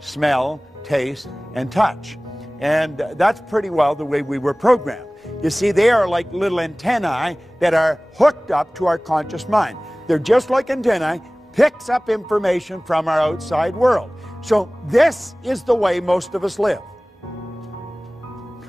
smell, taste, and touch. And that's pretty well the way we were programmed. You see, they are like little antennae that are hooked up to our conscious mind. They're just like antennae, picks up information from our outside world. So this is the way most of us live.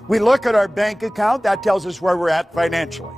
We look at our bank account, that tells us where we're at financially.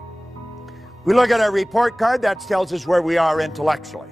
We look at our report card, that tells us where we are intellectually.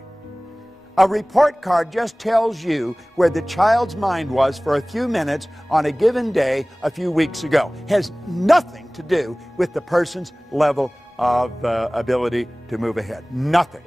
A report card just tells you where the child's mind was for a few minutes on a given day a few weeks ago. Has nothing to do with the person's level of uh, ability to move ahead. Nothing.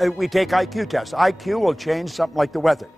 Uh, we take IQ tests. IQ will change something like the weather.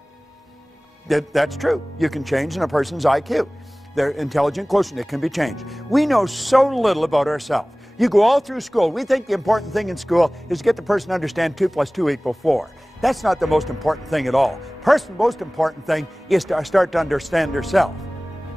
That, that's true. You can change in a person's IQ. Their intelligent quotient, it can be changed. We know so little about ourselves. You go all through school. We think the important thing in school is to get the person to understand 2 plus 2 equal 4. That's not the most important thing at all. Person, most important thing is to start to understand yourself.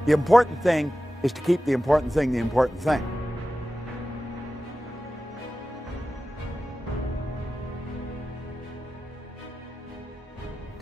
The important thing is to keep the important thing the important thing.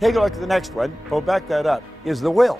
Take a look at the next one. We'll back that up. Is the will.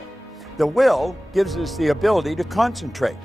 The will gives us the ability to concentrate.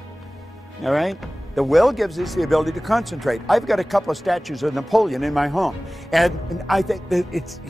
All right? The will gives us the ability to concentrate. I've got a couple of statues of Napoleon in my home, and, and I think that it's,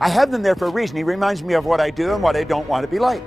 I have them there for a reason. He reminds me of what I do and what I don't want to be like.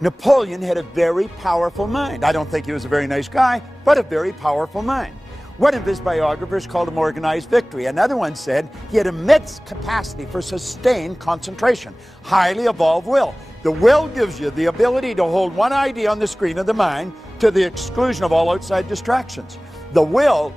Napoleon had a very powerful mind. I don't think he was a very nice guy, but a very powerful mind. One of his biographers called him organized victory. Another one said he had immense capacity for sustained concentration, highly evolved will. The will gives you the ability to hold one idea on the screen of the mind to the exclusion of all outside distractions. The will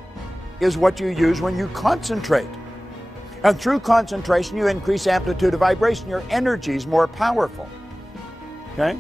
is what you use when you concentrate. And through concentration, you increase amplitude of vibration. Your energy is more powerful. Okay?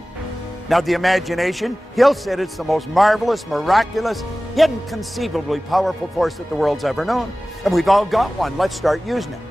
Now, the imagination, Hill said it's the most marvelous, miraculous, inconceivably powerful force that the world's ever known. And we've all got one. Let's start using it.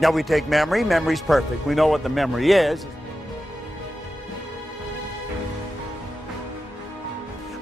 Now, we take memory. Memory's perfect. We know what the memory is.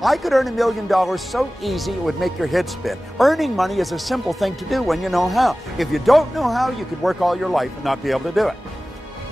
I could earn a million dollars so easy it would make your head spin. Earning money is a simple thing to do when you know how. If you don't know how, you could work all your life and not be able to do it.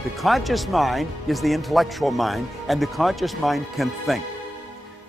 The conscious mind is the intellectual mind, and the conscious mind can think.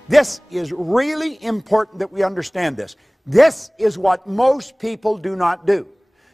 This is really important that we understand this. This is what most people do not do.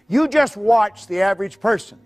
You just watch the average person.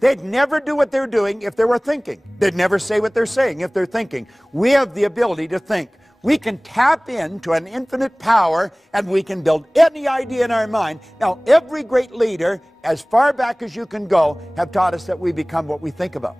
They'd never do what they're doing if they were thinking. They'd never say what they're saying if they're thinking. We have the ability to think. We can tap into an infinite power and we can build any idea in our mind. Now, every great leader, as far back as you can go, have taught us that we become what we think about.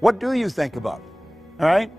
What do you think about? All right?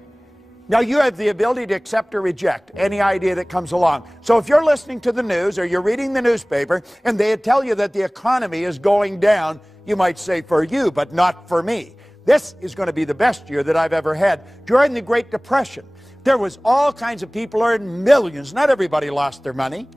Now, you have the ability to accept or reject any idea that comes along. So, if you're listening to the news or you're reading the newspaper and they tell you that the economy is going down, you might say, for you, but not for me. This is going to be the best year that I've ever had. During the Great Depression, there was all kinds of people earning millions. Not everybody lost their money.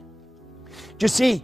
You see,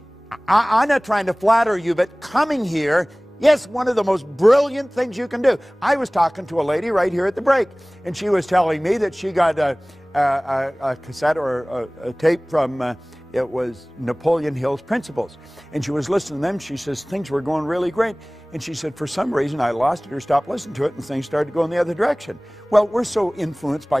I, am not trying to flatter you, but coming here Yes, one of the most brilliant things you can do. I was talking to a lady right here at the break, and she was telling me that she got a, a, a cassette or a, a tape from, uh, it was Napoleon Hill's Principles. And she was listening to them. She says, things were going really great. And she said, for some reason, I lost it or stopped listening to it, and things started to go in the other direction. Well, we're so influenced by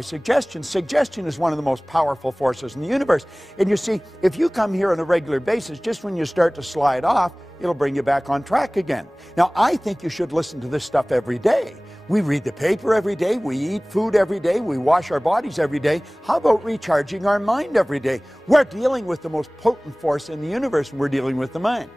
suggestion. Suggestion is one of the most powerful forces in the universe. And you see, if you come here on a regular basis, just when you start to slide off, it'll bring you back on track again. Now, I think you should listen to this stuff every day. We read the paper every day, we eat food every day, we wash our bodies every day. How about recharging our mind every day? We're dealing with the most potent force in the universe, and we're dealing with the mind.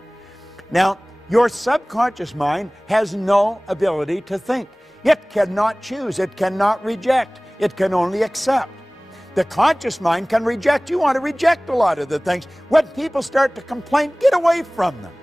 Now, your subconscious mind has no ability to think. It cannot choose, it cannot reject, it can only accept. The conscious mind can reject. You want to reject a lot of the things. When people start to complain, get away from them.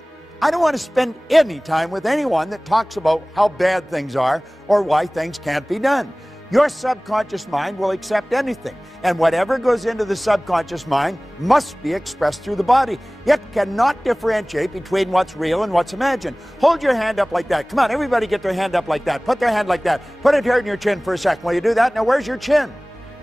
I don't want to spend any time with anyone that talks about how bad things are or why things can't be done. Your subconscious mind will accept anything, and whatever goes into the subconscious mind must be expressed through the body. It cannot differentiate between what's real and what's imagined. Hold your hand up like that. Come on, everybody get their hand up like that. Put their hand like that. Put it here in your chin for a second. While you do that, now where's your chin?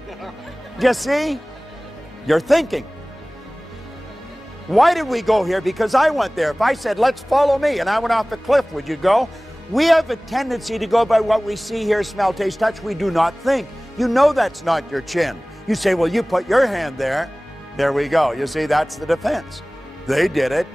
you see? You're thinking. Why did we go here? Because I went there. If I said, let's follow me, and I went off the cliff, would you go? We have a tendency to go by what we see, hear, smell, taste, touch. We do not think. You know that's not your chin. You say, well, you put your hand there. There we go. You see, that's the defense. They did it.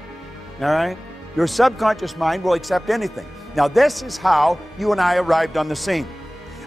All right? Your subconscious mind will accept anything. Now, this is how you and I arrived on the scene.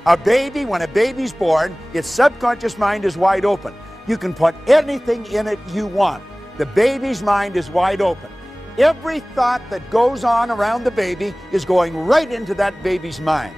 A baby, when a baby's born, its subconscious mind is wide open. You can put anything in it you want. The baby's mind is wide open. Every thought that goes on around the baby is going right into that baby's mind.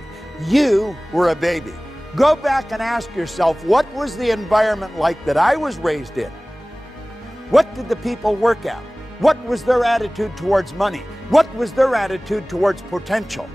You were a baby. Go back and ask yourself, what was the environment like that I was raised in? What did the people work at? What was their attitude towards money? What was their attitude towards potential?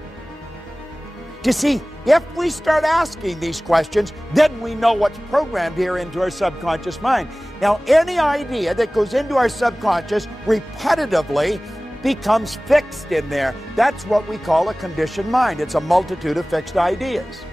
You see, if we start asking these questions, then we know what's programmed here into our subconscious mind. Now, any idea that goes into our subconscious repetitively becomes fixed in there. That's what we call a conditioned mind. It's a multitude of fixed ideas.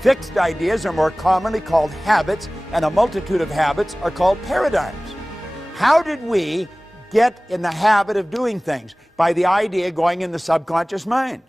Fixed ideas are more commonly called habits, and a multitude of habits are called paradigms. How did we get in the habit of doing things? By the idea going in the subconscious mind.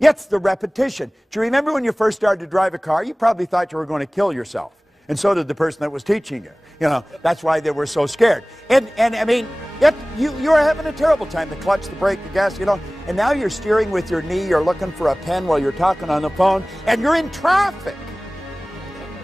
It's the repetition. Do you remember when you first started to drive a car? You probably thought you were going to kill yourself. And so did the person that was teaching you. You know, that's why they were so scared. And, and I mean, it, you, you were having a terrible time. The clutch, the brake, the gas, you know. And now you're steering with your knee. You're looking for a pen while you're talking on the phone. And you're in traffic.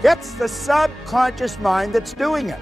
It's the subconscious mind that's doing it.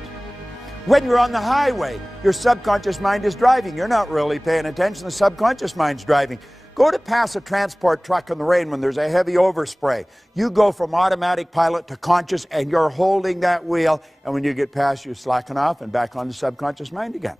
When you're on the highway, your subconscious mind is driving. You're not really paying attention. The subconscious mind's driving. Go to pass a transport truck in the rain when there's a heavy overspray. You go from automatic pilot to conscious and you're holding that wheel. And when you get past, you slacken off and back on the subconscious mind again.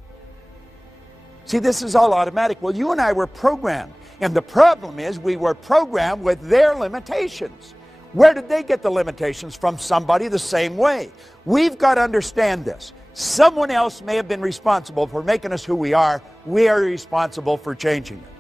See, this is all automatic. Well, you and I were programmed. And the problem is we were programmed with their limitations. Where did they get the limitations? From somebody the same way. We've got to understand this. Someone else may have been responsible for making us who we are. We are responsible for changing it.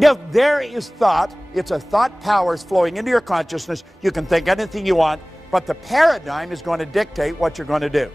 Now, there is thought. It's a thought power is flowing into your consciousness. You can think anything you want, but the paradigm is going to dictate what you're going to do.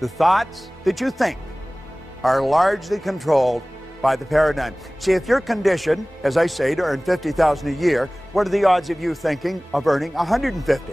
The thoughts that you think are largely controlled by the paradigm. See, if you're conditioned, as I say, to earn 50,000 a year, what are the odds of you thinking of earning 150?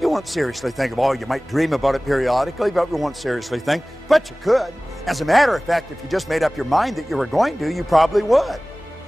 You won't seriously think of, oh, you might dream about it periodically, but you won't seriously think, but you could. As a matter of fact, if you just made up your mind that you were going to, you probably would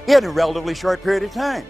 in a relatively short period of time.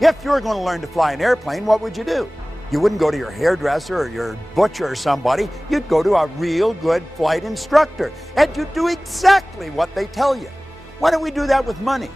If you were going to learn to fly an airplane, what would you do? You wouldn't go to your hairdresser or your butcher or somebody. You'd go to a real good flight instructor and you'd do exactly what they tell you. Why don't we do that with money?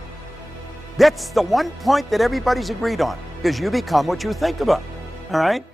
That's the one point that everybody's agreed on, is you become what you think about. All right?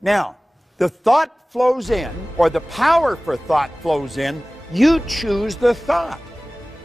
Now, the thought flows in, or the power for thought flows in, you choose the thought.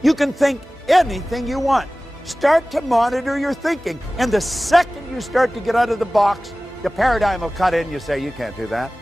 You can think anything you want. Start to monitor your thinking. And the second you start to get out of the box, the paradigm will cut in. You say, You can't do that.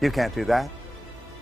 You can't do that.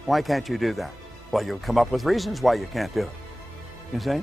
Why can't you do that? Well, you'll come up with reasons why you can't do it. You see?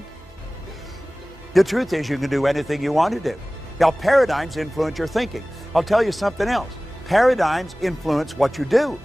The truth is, you can do anything you want to do. Now, paradigms influence your thinking. I'll tell you something else. Paradigms influence what you do.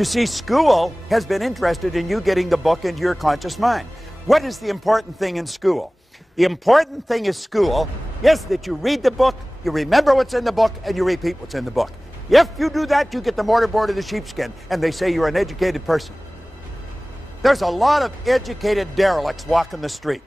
You see, school has been interested in you getting the book into your conscious mind. What is the important thing in school? The important thing in school is that you read the book, you remember what's in the book, and you repeat what's in the book. If you do that, you get the mortarboard of the sheepskin, and they say you're an educated person. There's a lot of educated derelicts walking the street.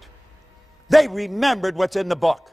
They remembered what's in the book.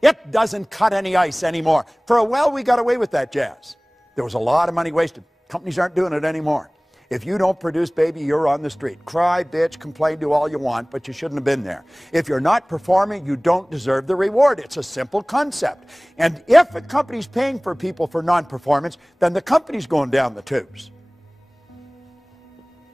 It doesn't cut any ice anymore. For a while, we got away with that jazz. There was a lot of money wasted. Companies aren't doing it anymore. If you don't produce, baby, you're on the street. Cry, bitch, complain, do all you want, but you shouldn't have been there. If you're not performing, you don't deserve the reward. It's a simple concept. And if a company's paying for people for non-performance, then the company's going down the tubes.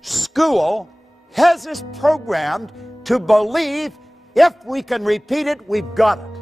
School has us programmed to believe if we can repeat it, we've got it.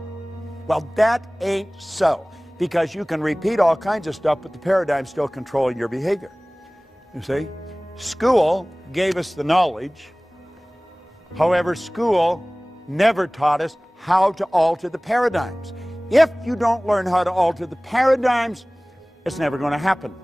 Well, that ain't so because you can repeat all kinds of stuff, but the paradigm's still controlling your behavior. You see? School gave us the knowledge. However, school never taught us how to alter the paradigms. If you don't learn how to alter the paradigms, it's never going to happen.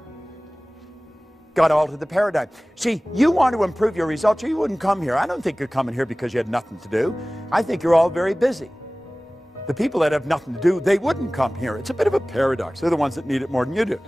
Got to alter the paradigm. See, you want to improve your results, or you wouldn't come here. I don't think you're coming here because you had nothing to do. I think you're all very busy. The people that have nothing to do, they wouldn't come here. It's a bit of a paradox. They're the ones that need it more than you do.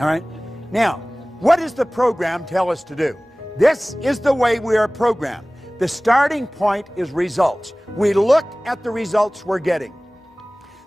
All right? Now, what does the program tell us to do? This is the way we are programmed. The starting point is results. We look at the results we're getting.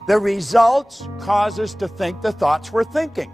The results cause us to think the thoughts we're thinking.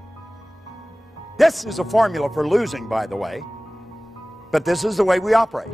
This is a formula for losing, by the way, but this is the way we operate.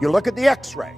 You look at the x-ray.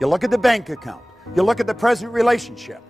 You look at the bank account. You look at the present relationship.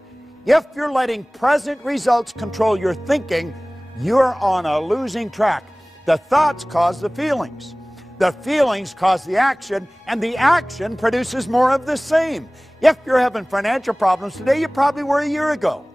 If you're letting present results control your thinking, you're on a losing track. The thoughts cause the feelings. The feelings cause the action, and the action produces more of the same. If you're having financial problems today, you probably were a year ago.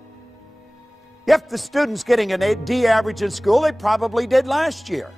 If the student's getting an A D average in school, they probably did last year.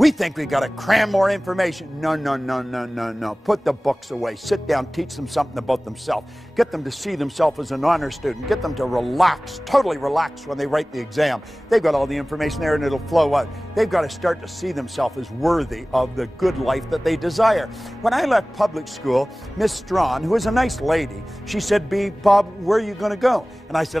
We think we got to cram more information. No, no, no, no, no, no. Put the books away. Sit down, teach them something about themselves. Get them to see themselves as an honor student. Get them to relax, totally relax when they write the exam. They've got all the information there and it'll flow out. They've got to start to see themselves as worthy of the good life that they desire. When I left public school, Miss Strawn, who was a nice lady, she said, B, Bob, where are you going to go? And I said,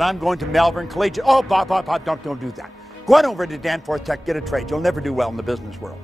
I'm going to Malvern Collegiate. Oh, Bob, Bob, Bob, don't, don't do that. Go on over to Danforth Tech, get a trade. You'll never do well in the business world.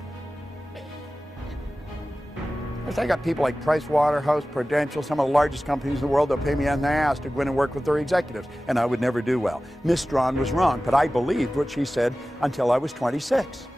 I got people like Price Waterhouse, Prudential, some of the largest companies in the world. They'll pay me an ass to go in and work with their executives, and I would never do well. Miss Strawn was wrong, but I believed what she said until I was 26.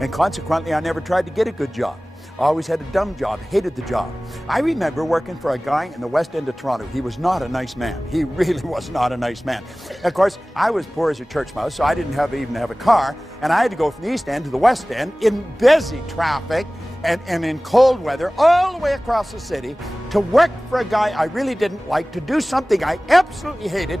And consequently, I never tried to get a good job always had a dumb job, hated the job. I remember working for a guy in the West End of Toronto. He was not a nice man. He really was not a nice man. Of course, I was poor as a church mouse, so I didn't have even have a car, and I had to go from the East End to the West End in busy traffic and, and in cold weather all the way across the city to work for a guy I really didn't like, to do something I absolutely hated,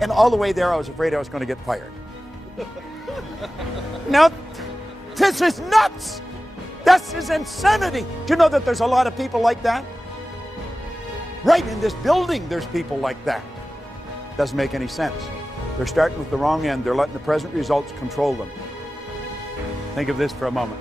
and all the way there I was afraid I was going to get fired. now, this is nuts. This is insanity. Do you know that there's a lot of people like that? Right in this building, there's people like that. Doesn't make any sense. They're starting with the wrong end. They're letting the present results control them. Think of this for a moment.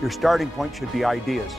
Your starting point should be ideas.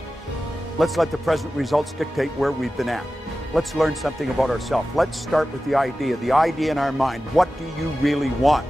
Let's let the present results dictate where we've been at. Let's learn something about ourselves. Let's start with the idea, the idea in our mind. What do you really want?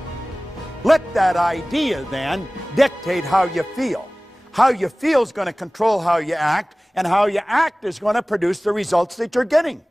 Let that idea then dictate how you feel. How you feel is going to control how you act, and how you act is going to produce the results that you're getting.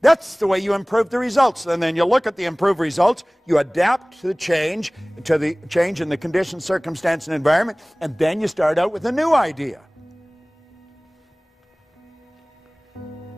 That's the way you improve the results. And then you look at the improved results, you adapt to the change, to the change in the condition, circumstance, and environment, and then you start out with a new idea.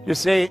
You see,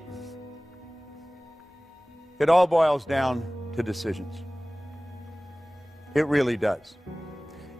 it all boils down to decisions. It really does.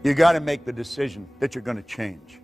You got to make the decision that you're going to change.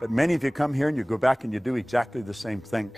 But many of you come here and you go back and you do exactly the same thing.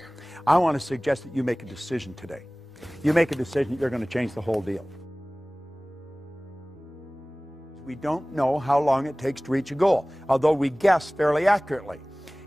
I want to suggest that you make a decision today. You make a decision, you're going to change the whole deal. We don't know how long it takes to reach a goal, although we guess fairly accurately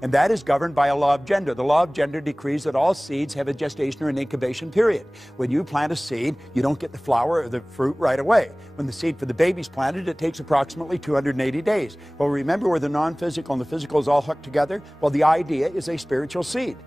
and that is governed by a law of gender. The law of gender decrees that all seeds have a gestation or an incubation period. When you plant a seed, you don't get the flower or the fruit right away. When the seed for the baby's planted, it takes approximately 280 days. Well, remember where the non-physical and the physical is all hooked together? Well, the idea is a spiritual seed.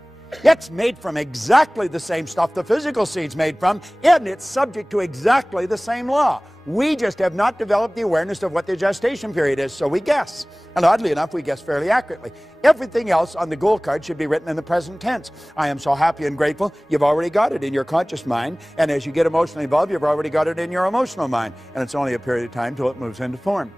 It's made from exactly the same stuff the physical seed's made from, and it's subject to exactly the same law. We just have not developed the awareness of what the gestation period is, so we guess. And oddly enough, we guess fairly accurately. Everything else on the goal card should be written in the present tense. I am so happy and grateful. You've already got it in your conscious mind, and as you get emotionally involved, you've already got it in your emotional mind. And it's only a period of time till it moves into form.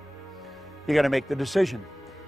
You got to make the decision.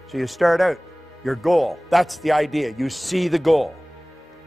So you start out, your goal. That's the idea. You see the goal.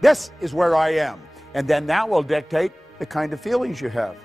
This is where I am. And then that will dictate the kind of feelings you have.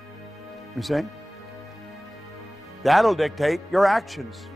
You see? That'll dictate your actions.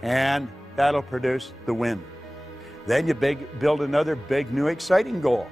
And that'll produce the win. Then you big, build another big, new, exciting goal.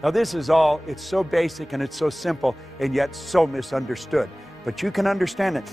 Now, this is all, it's so basic and it's so simple and yet so misunderstood. But you can understand it.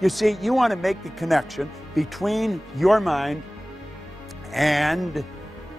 You see, you want to make the connection between your mind and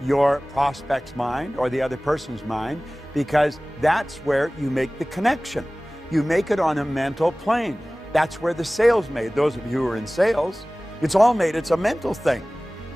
your prospect's mind or the other person's mind because that's where you make the connection. You make it on a mental plane. That's where the sale's made. Those of you who are in sales, it's all made, it's a mental thing.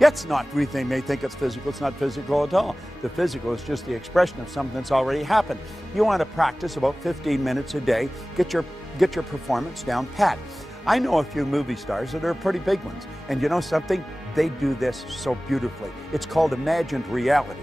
It's not, we think, may think it's physical, it's not physical at all. The physical is just the expression of something that's already happened. You want to practice about 15 minutes a day, get your, get your performance down pat. I know a few movie stars that are pretty big ones. And you know something? They do this so beautifully. It's called imagined reality.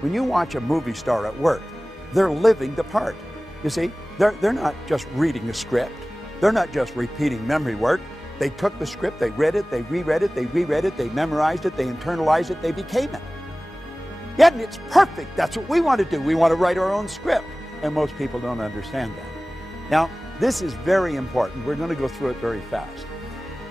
When you watch a movie star at work, they're living the part. You see, they're, they're not just reading a script. They're not just repeating memory work. They took the script, they read it, they reread it, they reread it, they memorized it, they internalized it, they became it. Yet and it's perfect. That's what we want to do. We want to write our own script. And most people don't understand that. Now, this is very important. We're going to go through it very fast.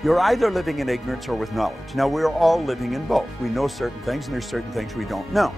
You're either living in ignorance or with knowledge. Now, we're all living in both. We know certain things, and there's certain things we don't know.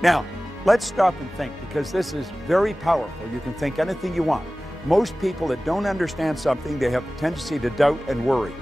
Now, let's stop and think because this is very powerful. You can think anything you want. Most people that don't understand something, they have a tendency to doubt and worry.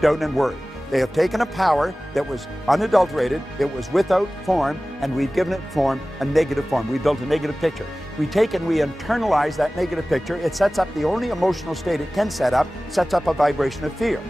Doubt and worry. They have taken a power that was unadulterated, it was without form, and we've given it form, a negative form. We built a negative picture. We take and we internalize that negative picture. It sets up the only emotional state it can set up, sets up a vibration of fear.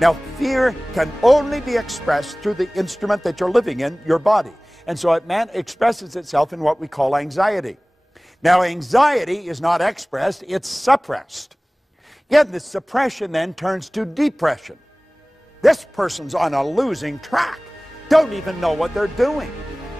Now, fear can only be expressed through the instrument that you're living in, your body. And so it man expresses itself in what we call anxiety. Now, anxiety is not expressed, it's suppressed. Yet the suppression then turns to depression. This person's on a losing track, don't even know what they're doing.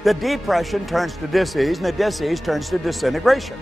The depression turns to disease, and the disease turns to disintegration.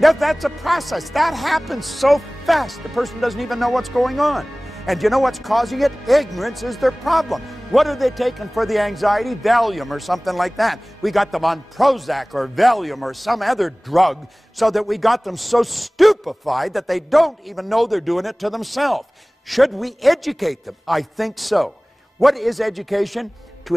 Now, that's a process. That happens so fast, the person doesn't even know what's going on. And you know what's causing it? Ignorance is their problem. What are they taking for the anxiety? Valium or something like that. We got them on Prozac or Valium or some other drug so that we got them so stupefied that they don't even know they're doing it to themselves. Should we educate them? I think so. What is education? To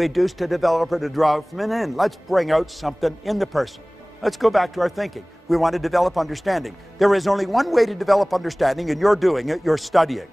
induce, to developer to draw from an end. Let's bring out something in the person. Let's go back to our thinking. We want to develop understanding. There is only one way to develop understanding, and you're doing it, you're studying.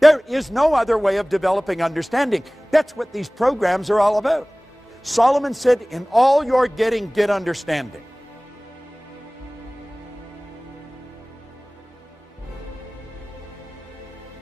There is no other way of developing understanding. That's what these programs are all about. Solomon said, In all you're getting, get understanding.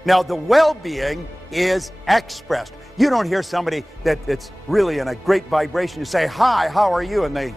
Now, the well being is expressed. You don't hear somebody that, that's really in a great vibration. You say, Hi, how are you? And they,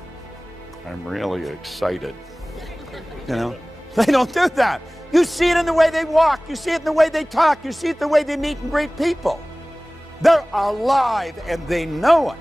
I'm really excited. You know? They don't do that. You see it in the way they walk. You see it in the way they talk. You see it the way they meet and greet people. They're alive and they know it.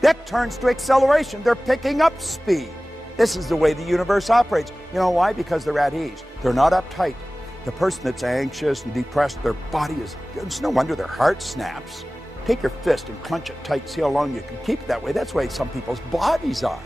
That turns to acceleration. They're picking up speed. This is the way the universe operates. You know why? Because they're at ease. They're not uptight. The person that's anxious and depressed, their body is, it's no wonder their heart snaps. Take your fist and clench it tight. See how long you can keep it that way. That's the way some people's bodies are.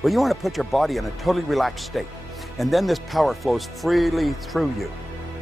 Well, you want to put your body in a totally relaxed state. And then this power flows freely through you.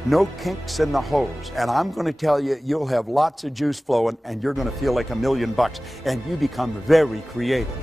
No kinks in the hose. And I'm going to tell you, you'll have lots of juice flowing and you're going to feel like a million bucks. And you become very creative.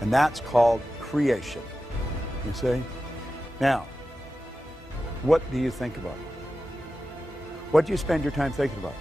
And that's called creation. You see? Now, what do you think about? What do you spend your time thinking about?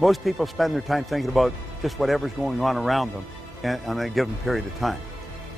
Most people spend their time thinking about just whatever's going on around them on a given period of time.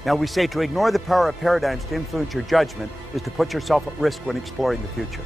Now, we say to ignore the power of paradigms to influence your judgment is to put yourself at risk when exploring the future.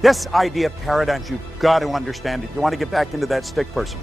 This idea of paradigms, you've got to understand it. You want to get back into that stick person.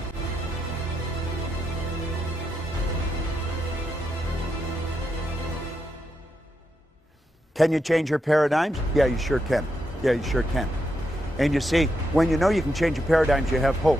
Can you change your paradigms? Yeah, you sure can. Yeah, you sure can. And you see, when you know you can change your paradigms, you have hope.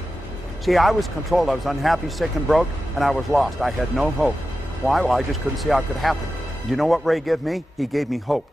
See, I was controlled. I was unhappy, sick, and broke, and I was lost. I had no hope. Why? Well, I just couldn't see how it could happen. You know what Ray gave me? He gave me hope.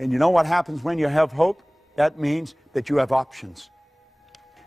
And you know what happens when you have hope? That means that you have options.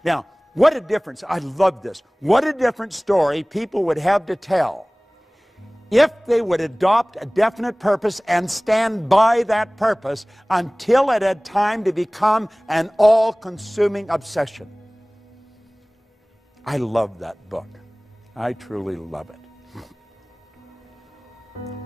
Now, what a difference. I love this. What a different story people would have to tell if they would adopt a definite purpose and stand by that purpose until it had time to become an all consuming obsession. I love that book. I truly love it.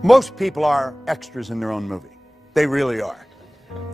Most people are extras in their own movie. They really are.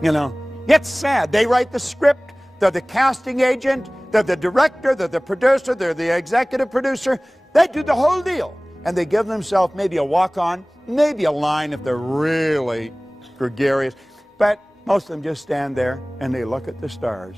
You know, it's sad. They write the script, they're the casting agent, they're the director, they're the producer, they're the executive producer. They do the whole deal. And they give themselves maybe a walk on, maybe a line if they're really gregarious. But most of them just stand there and they look at the stars.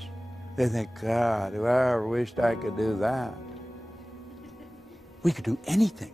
They think, God, I ever wished I could do that. We could do anything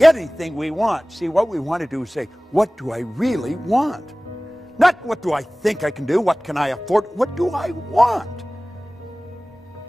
anything we want. See, what we want to do is say, what do I really want? Not what do I think I can do, what can I afford, what do I want?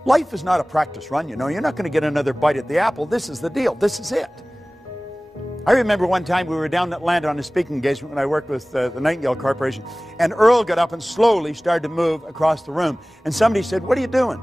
Life is not a practice run, you know. You're not going to get another bite at the apple. This is the deal. This is it. I remember one time we were down in Atlanta on a speaking engagement when I worked with uh, the Nightingale Corporation, and Earl got up and slowly started to move across the room. And somebody said, What are you doing?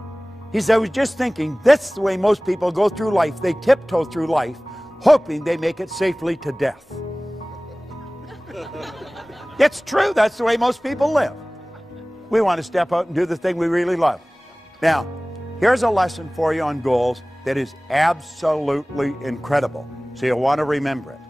He said, I was just thinking, that's the way most people go through life. They tiptoe through life hoping they make it safely to death. it's true. That's the way most people live. We want to step out and do the thing we really love. Now, here's a lesson for you on goals that is absolutely incredible. So you'll want to remember it.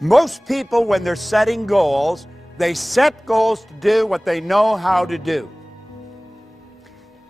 Most people, when they're setting goals, they set goals to do what they know how to do.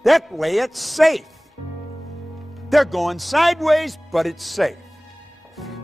That way it's safe. They're going sideways, but it's safe.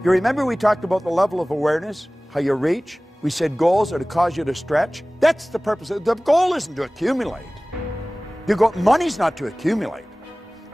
You remember we talked about the level of awareness, how you reach? We said goals are to cause you to stretch. That's the purpose. The goal isn't to accumulate. You go, money's not to accumulate.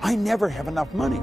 I never have enough money.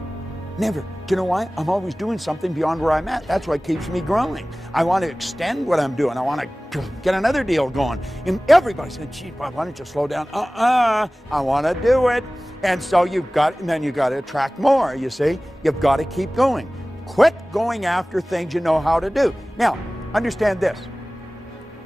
Never. Do you know why? I'm always doing something beyond where I'm at. That's what keeps me growing. I want to extend what I'm doing. I want to get another deal going. And everybody said, gee, Bob, why don't you slow down? Uh-uh. I want to do it. And so you've got, and then you've got to attract more, you see? You've got to keep going. Quit going after things you know how to do. Now, understand this.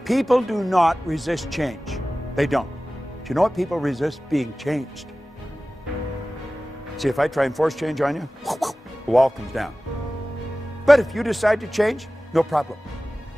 People do not resist change. They don't. Do you know what people resist? Being changed. See, if I try and force change on you, the wall comes down. But if you decide to change, no problem.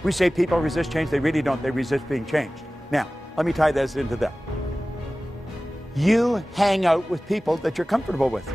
We say people resist change. They really don't. They resist being changed. Now, let me tie this into that. You hang out with people that you're comfortable with.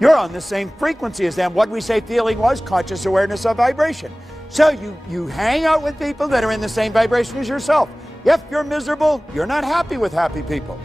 You're on the same frequency as them. What we say feeling was conscious awareness of vibration. So you, you hang out with people that are in the same vibration as yourself. If you're miserable, you're not happy with happy people.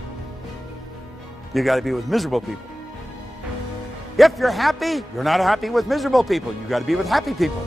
You got to be with miserable people. If you're happy, you're not happy with miserable people. You got to be with happy people.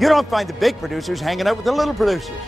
You don't find the big producers hanging out with the little producers.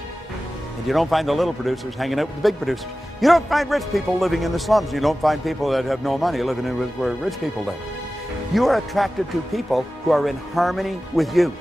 And you don't find the little producers hanging out with the big producers. You don't find rich people living in the slums. You don't find people that have no money living in where rich people live. You are attracted to people who are in harmony with you.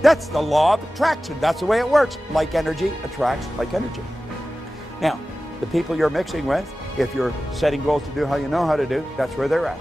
That's the law of attraction. That's the way it works. Like energy attracts like energy. Now, the people you're mixing with, if you're setting goals to do how you know how to do, that's where they're at.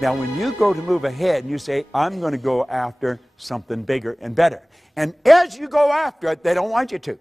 Now, when you go to move ahead and you say, I'm going to go after something bigger and better, and as you go after it, they don't want you to.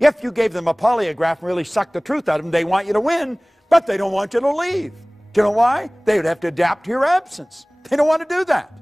If you gave them a polygraph and really sucked the truth out of them, they want you to win, but they don't want you to leave. Do you know why? They would have to adapt to your absence. They don't want to do that.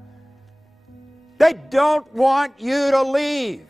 They don't want you to leave.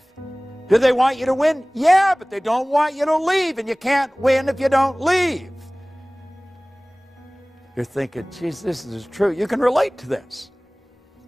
Do they want you to win? Yeah, but they don't want you to leave, and you can't win if you don't leave. You're thinking, geez, this is true. You can relate to this.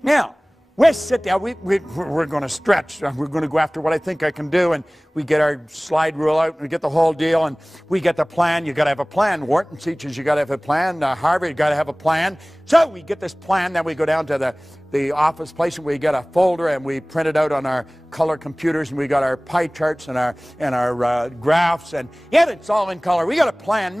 Now, we sit down. We, we, we're going to stretch. We're going to go after what I think I can do. And we get our slide rule out and we get the whole deal. And we get the plan. you got to have a plan. Wharton teaches you got to have a plan. Uh, Harvard, you got to have a plan. So we get this plan. Then we go down to the, the office place and we get a folder and we print it out on our color computers. And we got our pie charts and our, and our uh, graphs. And yet it's all in color. We got a plan.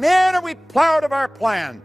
Man, are we proud of our plan.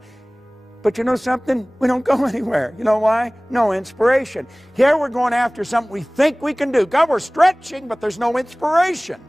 But you know something? We don't go anywhere. You know why? No inspiration. Here we're going after something we think we can do. God, we're stretching, but there's no inspiration.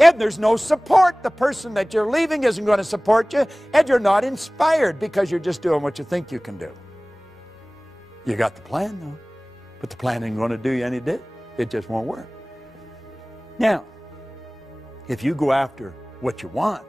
And there's no support. The person that you're leaving isn't going to support you, and you're not inspired because you're just doing what you think you can do. You got the plan, though, but the plan ain't going to do you any good. It just won't work. Now, if you go after what you want,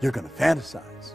you're going to fantasize.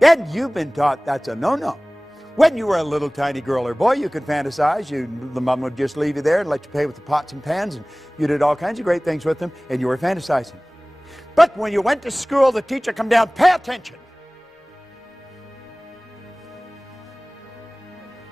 And you've been taught that's a no-no. When you were a little tiny girl or boy, you could fantasize. You, the mom would just leave you there and let you play with the pots and pans, and you did all kinds of great things with them, and you were fantasizing. But when you went to school, the teacher come down, pay attention.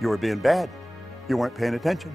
You were being bad. You weren't paying attention.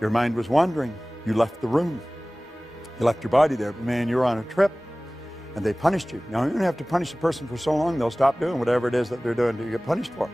Your mind was wandering. You left the room. You left your body there. Man, you're on a trip and they punished you. Now, you don't have to punish a person for so long, they'll stop doing whatever it is that they're doing to get punished for.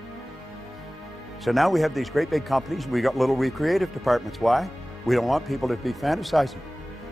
So now we have these great big companies, we got little recreative departments. Why? We don't want people to be fantasizing.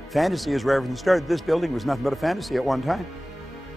Fantasy is where everything started. This building was nothing but a fantasy at one time.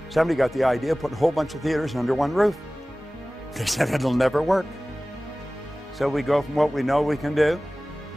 Somebody got the idea of putting a whole bunch of theaters under one roof. They said it'll never work. So we go from what we know we can do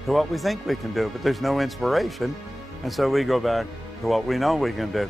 to what we think we can do, but there's no inspiration. And so we go back to what we know we can do.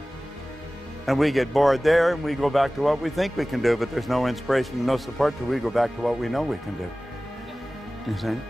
And we get bored there and we go back to what we think we can do, but there's no inspiration, no support till we go back to what we know we can do. You see?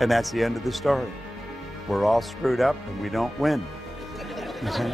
And that's the end of the story. We're all screwed up and we don't win. You see?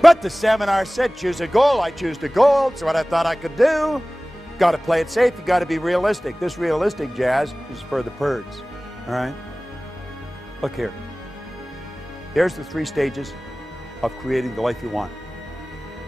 But the seminar said choose a goal. I choose the goal. It's what I thought I could do. Got to play it safe. You got to be realistic. This realistic jazz is for the birds. All right? Look here. There's the three stages of creating the life you want.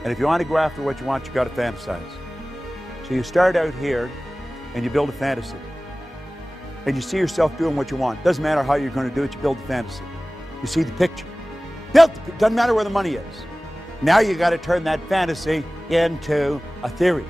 And if you want to go after what you want, you got to fantasize. So you start out here and you build a fantasy. And you see yourself doing what you want. Doesn't matter how you're going to do it, you build the fantasy. You see the picture. Built, doesn't matter where the money is. Now you got to turn that fantasy into a theory.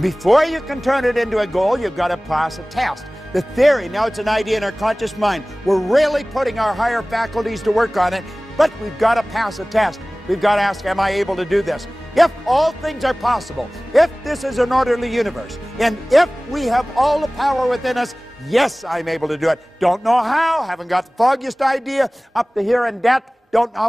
Before you can turn it into a goal, you've got to pass a test. The theory, now it's an idea in our conscious mind. We're really putting our higher faculties to work on it but we've got to pass a test. We've got to ask, am I able to do this? If all things are possible, if this is an orderly universe, and if we have all the power within us, yes, I'm able to do it. Don't know how, haven't got the foggiest idea, up to here in debt, don't know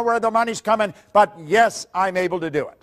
where the money's coming, but yes, I'm able to do it.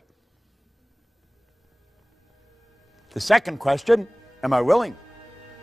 The second question, am I willing?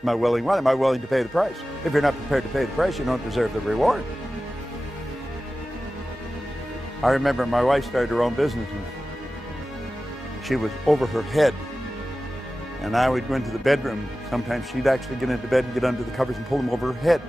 Am I willing what? Am I willing to pay the price? If you're not prepared to pay the price, you don't deserve the reward. I remember my wife started her own business and she was over her head. And I would go into the bedroom. Sometimes she'd actually get into bed and get under the covers and pull them over her head.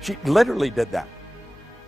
She literally did that.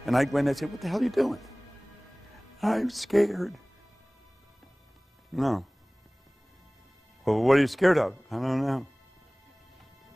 And I'd go in and say, what the hell are you doing? I'm scared. No. Well, what are you scared of? I don't know.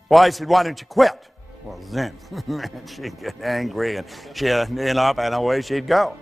Well, I said, why don't you quit? Well, then she'd get angry and she'd end up and away she'd go.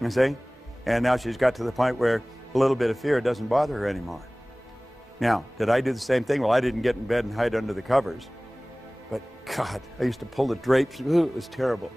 You see? And now she's got to the point where a little bit of fear doesn't bother her anymore. Now, did I do the same thing? Well, I didn't get in bed and hide under the covers. But God, I used to pull the drapes. Ooh, it was terrible.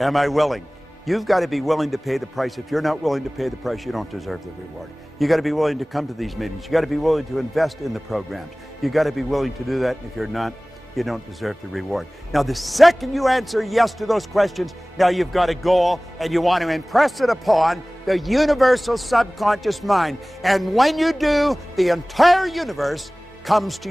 Am I willing? You've got to be willing to pay the price. If you're not willing to pay the price, you don't deserve the reward. You've got to be willing to come to these meetings. You've got to be willing to invest in the programs. You've got to be willing to do that. If you're not, you don't deserve the reward. Now, the second you answer yes to those questions, now you've got a goal and you want to impress it upon the universal subconscious mind. And when you do, the entire universe comes to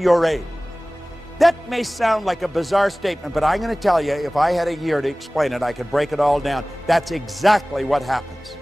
your aid. That may sound like a bizarre statement, but I'm going to tell you, if I had a year to explain it, I could break it all down. That's exactly what happens.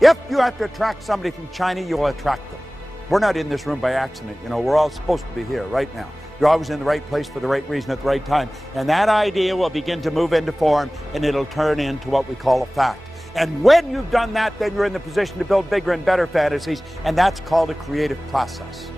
If you have to attract somebody from China, you'll attract them. We're not in this room by accident. You know, we're all supposed to be here right now. You're always in the right place for the right reason at the right time. And that idea will begin to move into form and it'll turn into what we call a fact. And when you've done that, then you're in the position to build bigger and better fantasies, and that's called a creative process.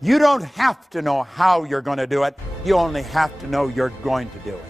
You don't have to know how you're going to do it, you only have to know you're going to do it.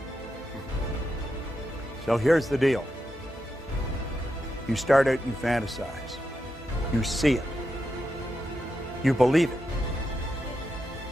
So here's the deal you start out, you fantasize, you see it, you believe it,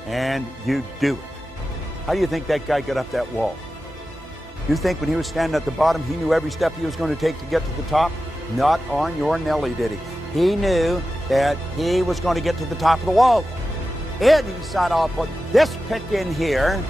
and you do it. How do you think that guy got up that wall? You think when he was standing at the bottom, he knew every step he was going to take to get to the top? Not on your Nelly, did he? He knew that he was going to get to the top of the wall. And he said, I'll put this pick in here,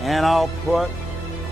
and I'll put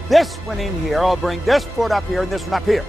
this one in here. I'll bring this foot up here and this one up here.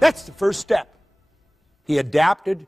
That's the first step. He adapted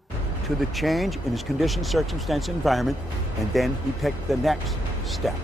to the change in his condition, circumstance, environment, and then he picked the next step.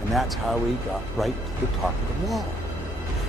And that's how he got right to the top of the wall.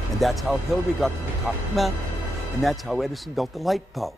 And that's how Hillary got to the top of the mountain. And that's how Edison built the light bulb.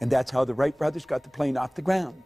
And that's how the Wright brothers got the plane off the ground.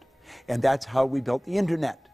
And that's how we built the internet.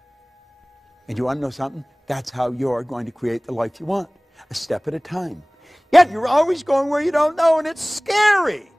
And you want to know something? That's how you're going to create the life you want, a step at a time. Yet you're always going where you don't know, and it's scary.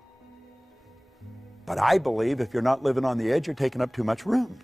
But I believe if you're not living on the edge, you're taking up too much room.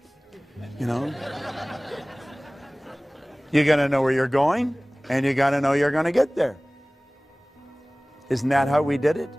You know? you got to know where you're going, and you got to know you're going to get there. Isn't that how we did it?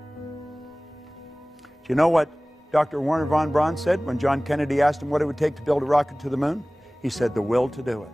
Do you know what Dr. Wernher von Braun said when John Kennedy asked him what it would take to build a rocket to the moon? He said, the will to do it.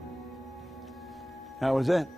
That was it.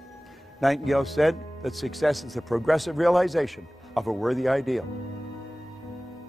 Nightingale said that success is the progressive realization of a worthy ideal.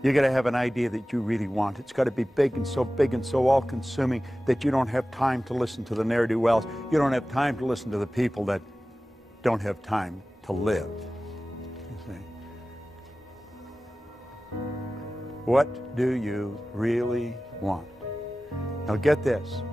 You got to have an idea that you really want. It's got to be big and so big and so all consuming that you don't have time to listen to the ne'er do wells. You don't have time to listen to the people that don't have time to live. What do you really want? Now get this.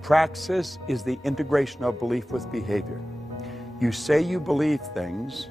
Praxis is the integration of belief with behavior. You say you believe things,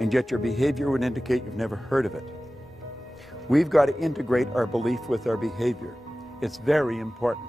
and yet your behavior would indicate you've never heard of it. We've got to integrate our belief with our behavior. It's very important.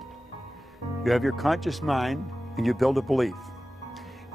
You have your conscious mind, and you build a belief.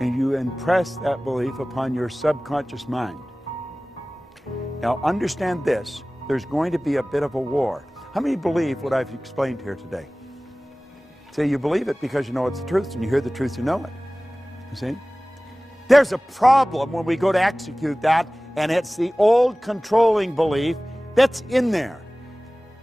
And you impress that belief upon your subconscious mind. Now, understand this there's going to be a bit of a war. How many believe what I've explained here today? Say you believe it because you know it's the truth, and you hear the truth, you know it. You see? There's a problem when we go to execute that, and it's the old controlling belief that's in there.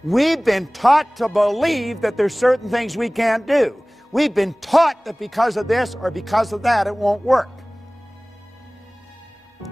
We've been taught to believe that there's certain things we can't do. We've been taught that because of this or because of that, it won't work.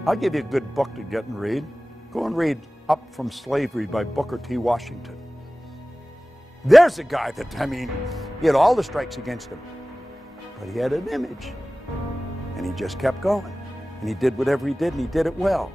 I'll give you a good book to get and read. Go and read up from Slavery by Booker T. Washington. There's a guy that, I mean, he had all the strikes against him, but he had an image. And he just kept going. And he did whatever he did, and he did it well.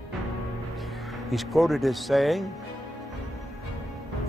He's quoted as saying,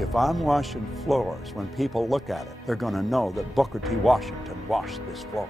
if I'm washing floors, when people look at it, they're going to know that Booker T. Washington washed this floor.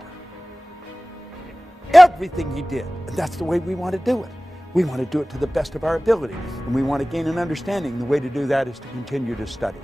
Everything he did. And that's the way we want to do it. We want to do it to the best of our ability, and we want to gain an understanding. The way to do that is to continue to study.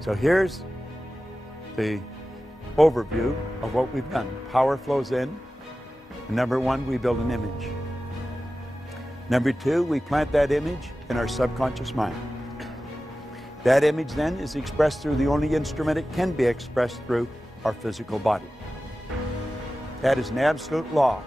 So here's the overview of what we've done. Power flows in. Number one, we build an image. Number two, we plant that image in our subconscious mind. That image then is expressed through the only instrument it can be expressed through, our physical body. That is an absolute law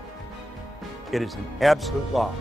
it is an absolute law.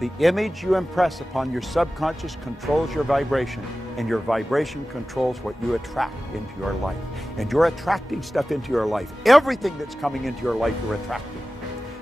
The image you impress upon your subconscious controls your vibration, and your vibration controls what you attract into your life. And you're attracting stuff into your life. Everything that's coming into your life, you're attracting.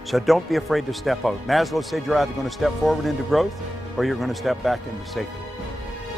So don't be afraid to step out. Maslow said you're either going to step forward into growth or you're going to step back into safety.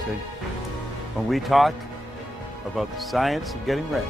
See? When we talk about the science of getting rich,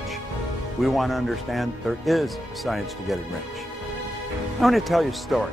we want to understand there is science to getting rich. I want to tell you a story.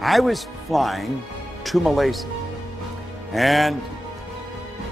I was flying to Malaysia and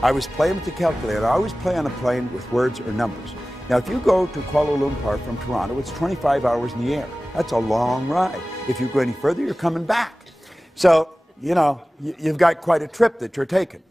I was playing with the calculator. I always play on a plane with words or numbers. Now, if you go to Kuala Lumpur from Toronto, it's 25 hours in the air. That's a long ride. If you go any further, you're coming back. So, you know, you've got quite a trip that you're taking.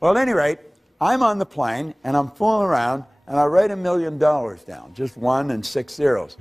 Well, at any rate, I'm on the plane and I'm fooling around and I write a million dollars down, just one and six zeros.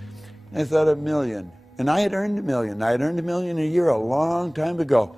I thought a million. And I had earned a million. I had earned a million a year a long time ago.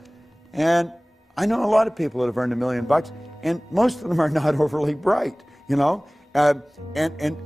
And I know a lot of people that have earned a million bucks, and most of them are not overly bright, you know. Uh, and and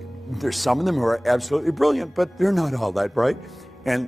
there's some of them who are absolutely brilliant, but they're not all that bright. And,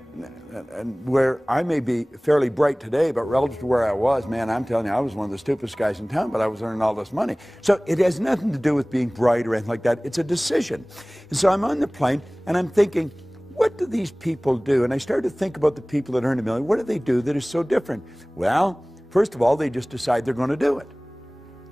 and where I may be fairly bright today, but relative to where I was, man, I'm telling you, I was one of the stupidest guys in town, but I was earning all this money. So it has nothing to do with being bright or anything like that. It's a decision. And so I'm on the plane, and I'm thinking, what do these people do? And I started to think about the people that earn a million. What do they do that is so different? Well, First of all, they just decide they're going to do it.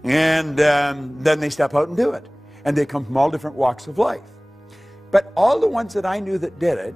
And um, then they step out and do it. And they come from all different walks of life. But all the ones that I knew that did it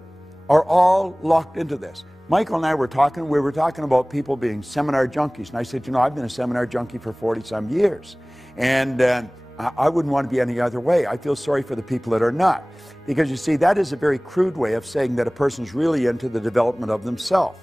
are all locked into this. Michael and I were talking, we were talking about people being seminar junkies. And I said, you know, I've been a seminar junkie for 40 some years. And uh, I wouldn't want to be any other way. I feel sorry for the people that are not. Because you see, that is a very crude way of saying that a person's really into the development of themselves.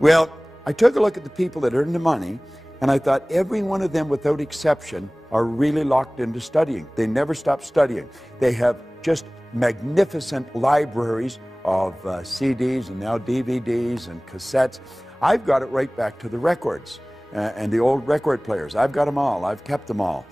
Well, I took a look at the people that earn the money, and I thought every one of them, without exception, are really locked into studying. They never stop studying. They have just magnificent libraries of uh, CDs and now DVDs and cassettes. I've got it right back to the records uh, and the old record players. I've got them all. I've kept them all.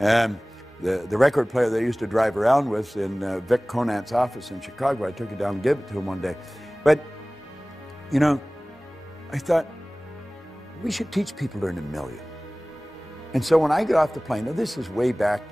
Um, the, the record player they used to drive around with in uh, Vic Conant's office in Chicago, I took it down and gave it to him one day. But, you know, I thought, we should teach people to earn a million. And so when I got off the plane, now this is way back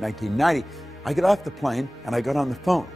1990, I got off the plane and I got on the phone.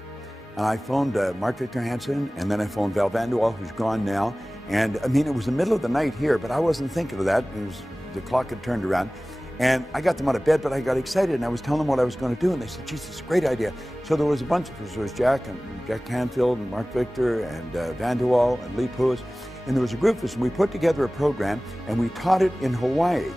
And I phoned uh, Mark Victor Hansen and then I phoned Val Van De Wall, who's gone now. And I mean, it was the middle of the night here, but I wasn't thinking of that. It was, the clock had turned around. And I got them out of bed, but I got excited and I was telling them what I was going to do. And they said, a great idea. So there was a bunch of us. There was Jack and Jack Canfield and Mark Victor and uh, Van De Wall and Lee Pulos. And there was a group of us and we put together a program and we taught it in Hawaii.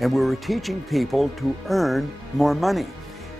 And we were teaching people to earn more money.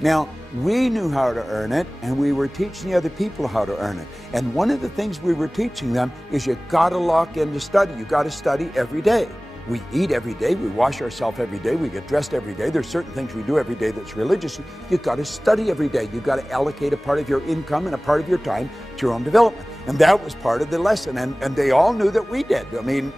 Now, we knew how to earn it, and we were teaching the other people how to earn it. And one of the things we were teaching them is you got to lock into study. You got to study every day. We eat every day, we wash ourselves every day, we get dressed every day. There's certain things we do every day that's religious. You've got to study every day. You've got to allocate a part of your income and a part of your time to your own development. And that was part of the lesson. And, and they all knew that we did. I mean,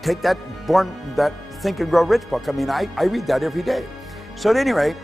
take that born that Think and Grow Rich book. I mean, I, I read that every day. So at any rate,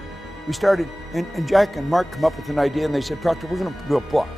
we started, and, and Jack and Mark come up with an idea, and they said, Proctor, we're going to do a book.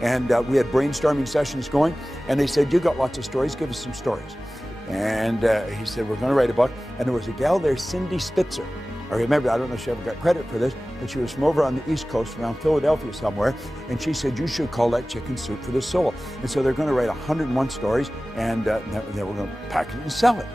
And uh, we had brainstorming sessions going, and they said, you got lots of stories, give us some stories. And uh, he said, We're going to write a book. And there was a gal there, Cindy Spitzer. I remember, I don't know if she ever got credit for this, but she was from over on the East Coast, around Philadelphia somewhere, and she said, you should call that Chicken Soup for the Soul. And so they're going to write 101 stories, and uh, then we're going to package it and sell it.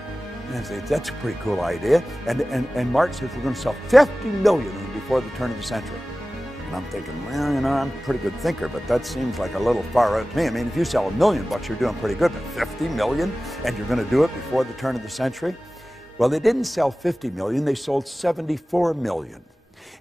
And I said, that's a pretty cool idea. And, and, and Mark says, we're going to sell 50 million before the turn of the century. And I'm thinking, well, you know, I'm a pretty good thinker, but that seems like a little far out to me. I mean, if you sell a million bucks, you're doing pretty good, but 50 million, and you're going to do it before the turn of the century? Well, they didn't sell 50 million, they sold 74 million.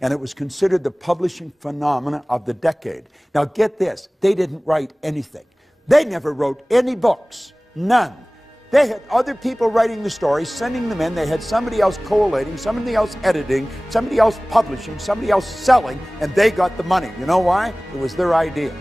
And it was considered the publishing phenomenon of the decade. Now, get this they didn't write anything, they never wrote any books, none. They had other people writing the stories, sending them in. They had somebody else collating, somebody else editing, somebody else publishing, somebody else selling, and they got the money. You know why? It was their idea.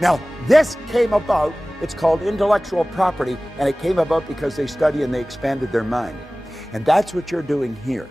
Now, this came about, it's called intellectual property, and it came about because they study and they expanded their mind. And that's what you're doing here.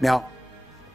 Now,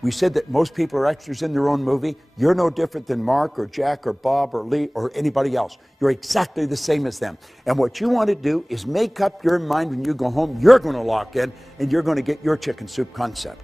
we said that most people are extras in their own movie. You're no different than Mark or Jack or Bob or Lee or anybody else. You're exactly the same as them. And what you want to do is make up your mind when you go home, you're going to lock in and you're going to get your chicken soup concept.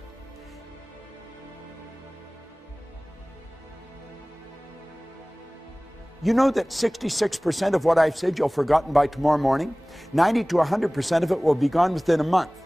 You know that 66% of what I've said you'll forgotten by tomorrow morning? 90 to 100% of it will be gone within a month.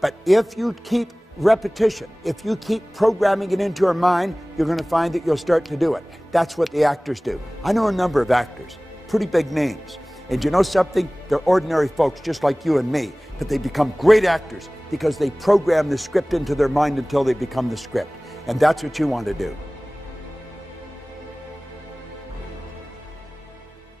But if you keep repetition, if you keep programming it into your mind, you're going to find that you'll start to do it. That's what the actors do. I know a number of actors, pretty big names. And you know something? They're ordinary folks just like you and me, but they become great actors because they program the script into their mind until they become the script. And that's what you want to do.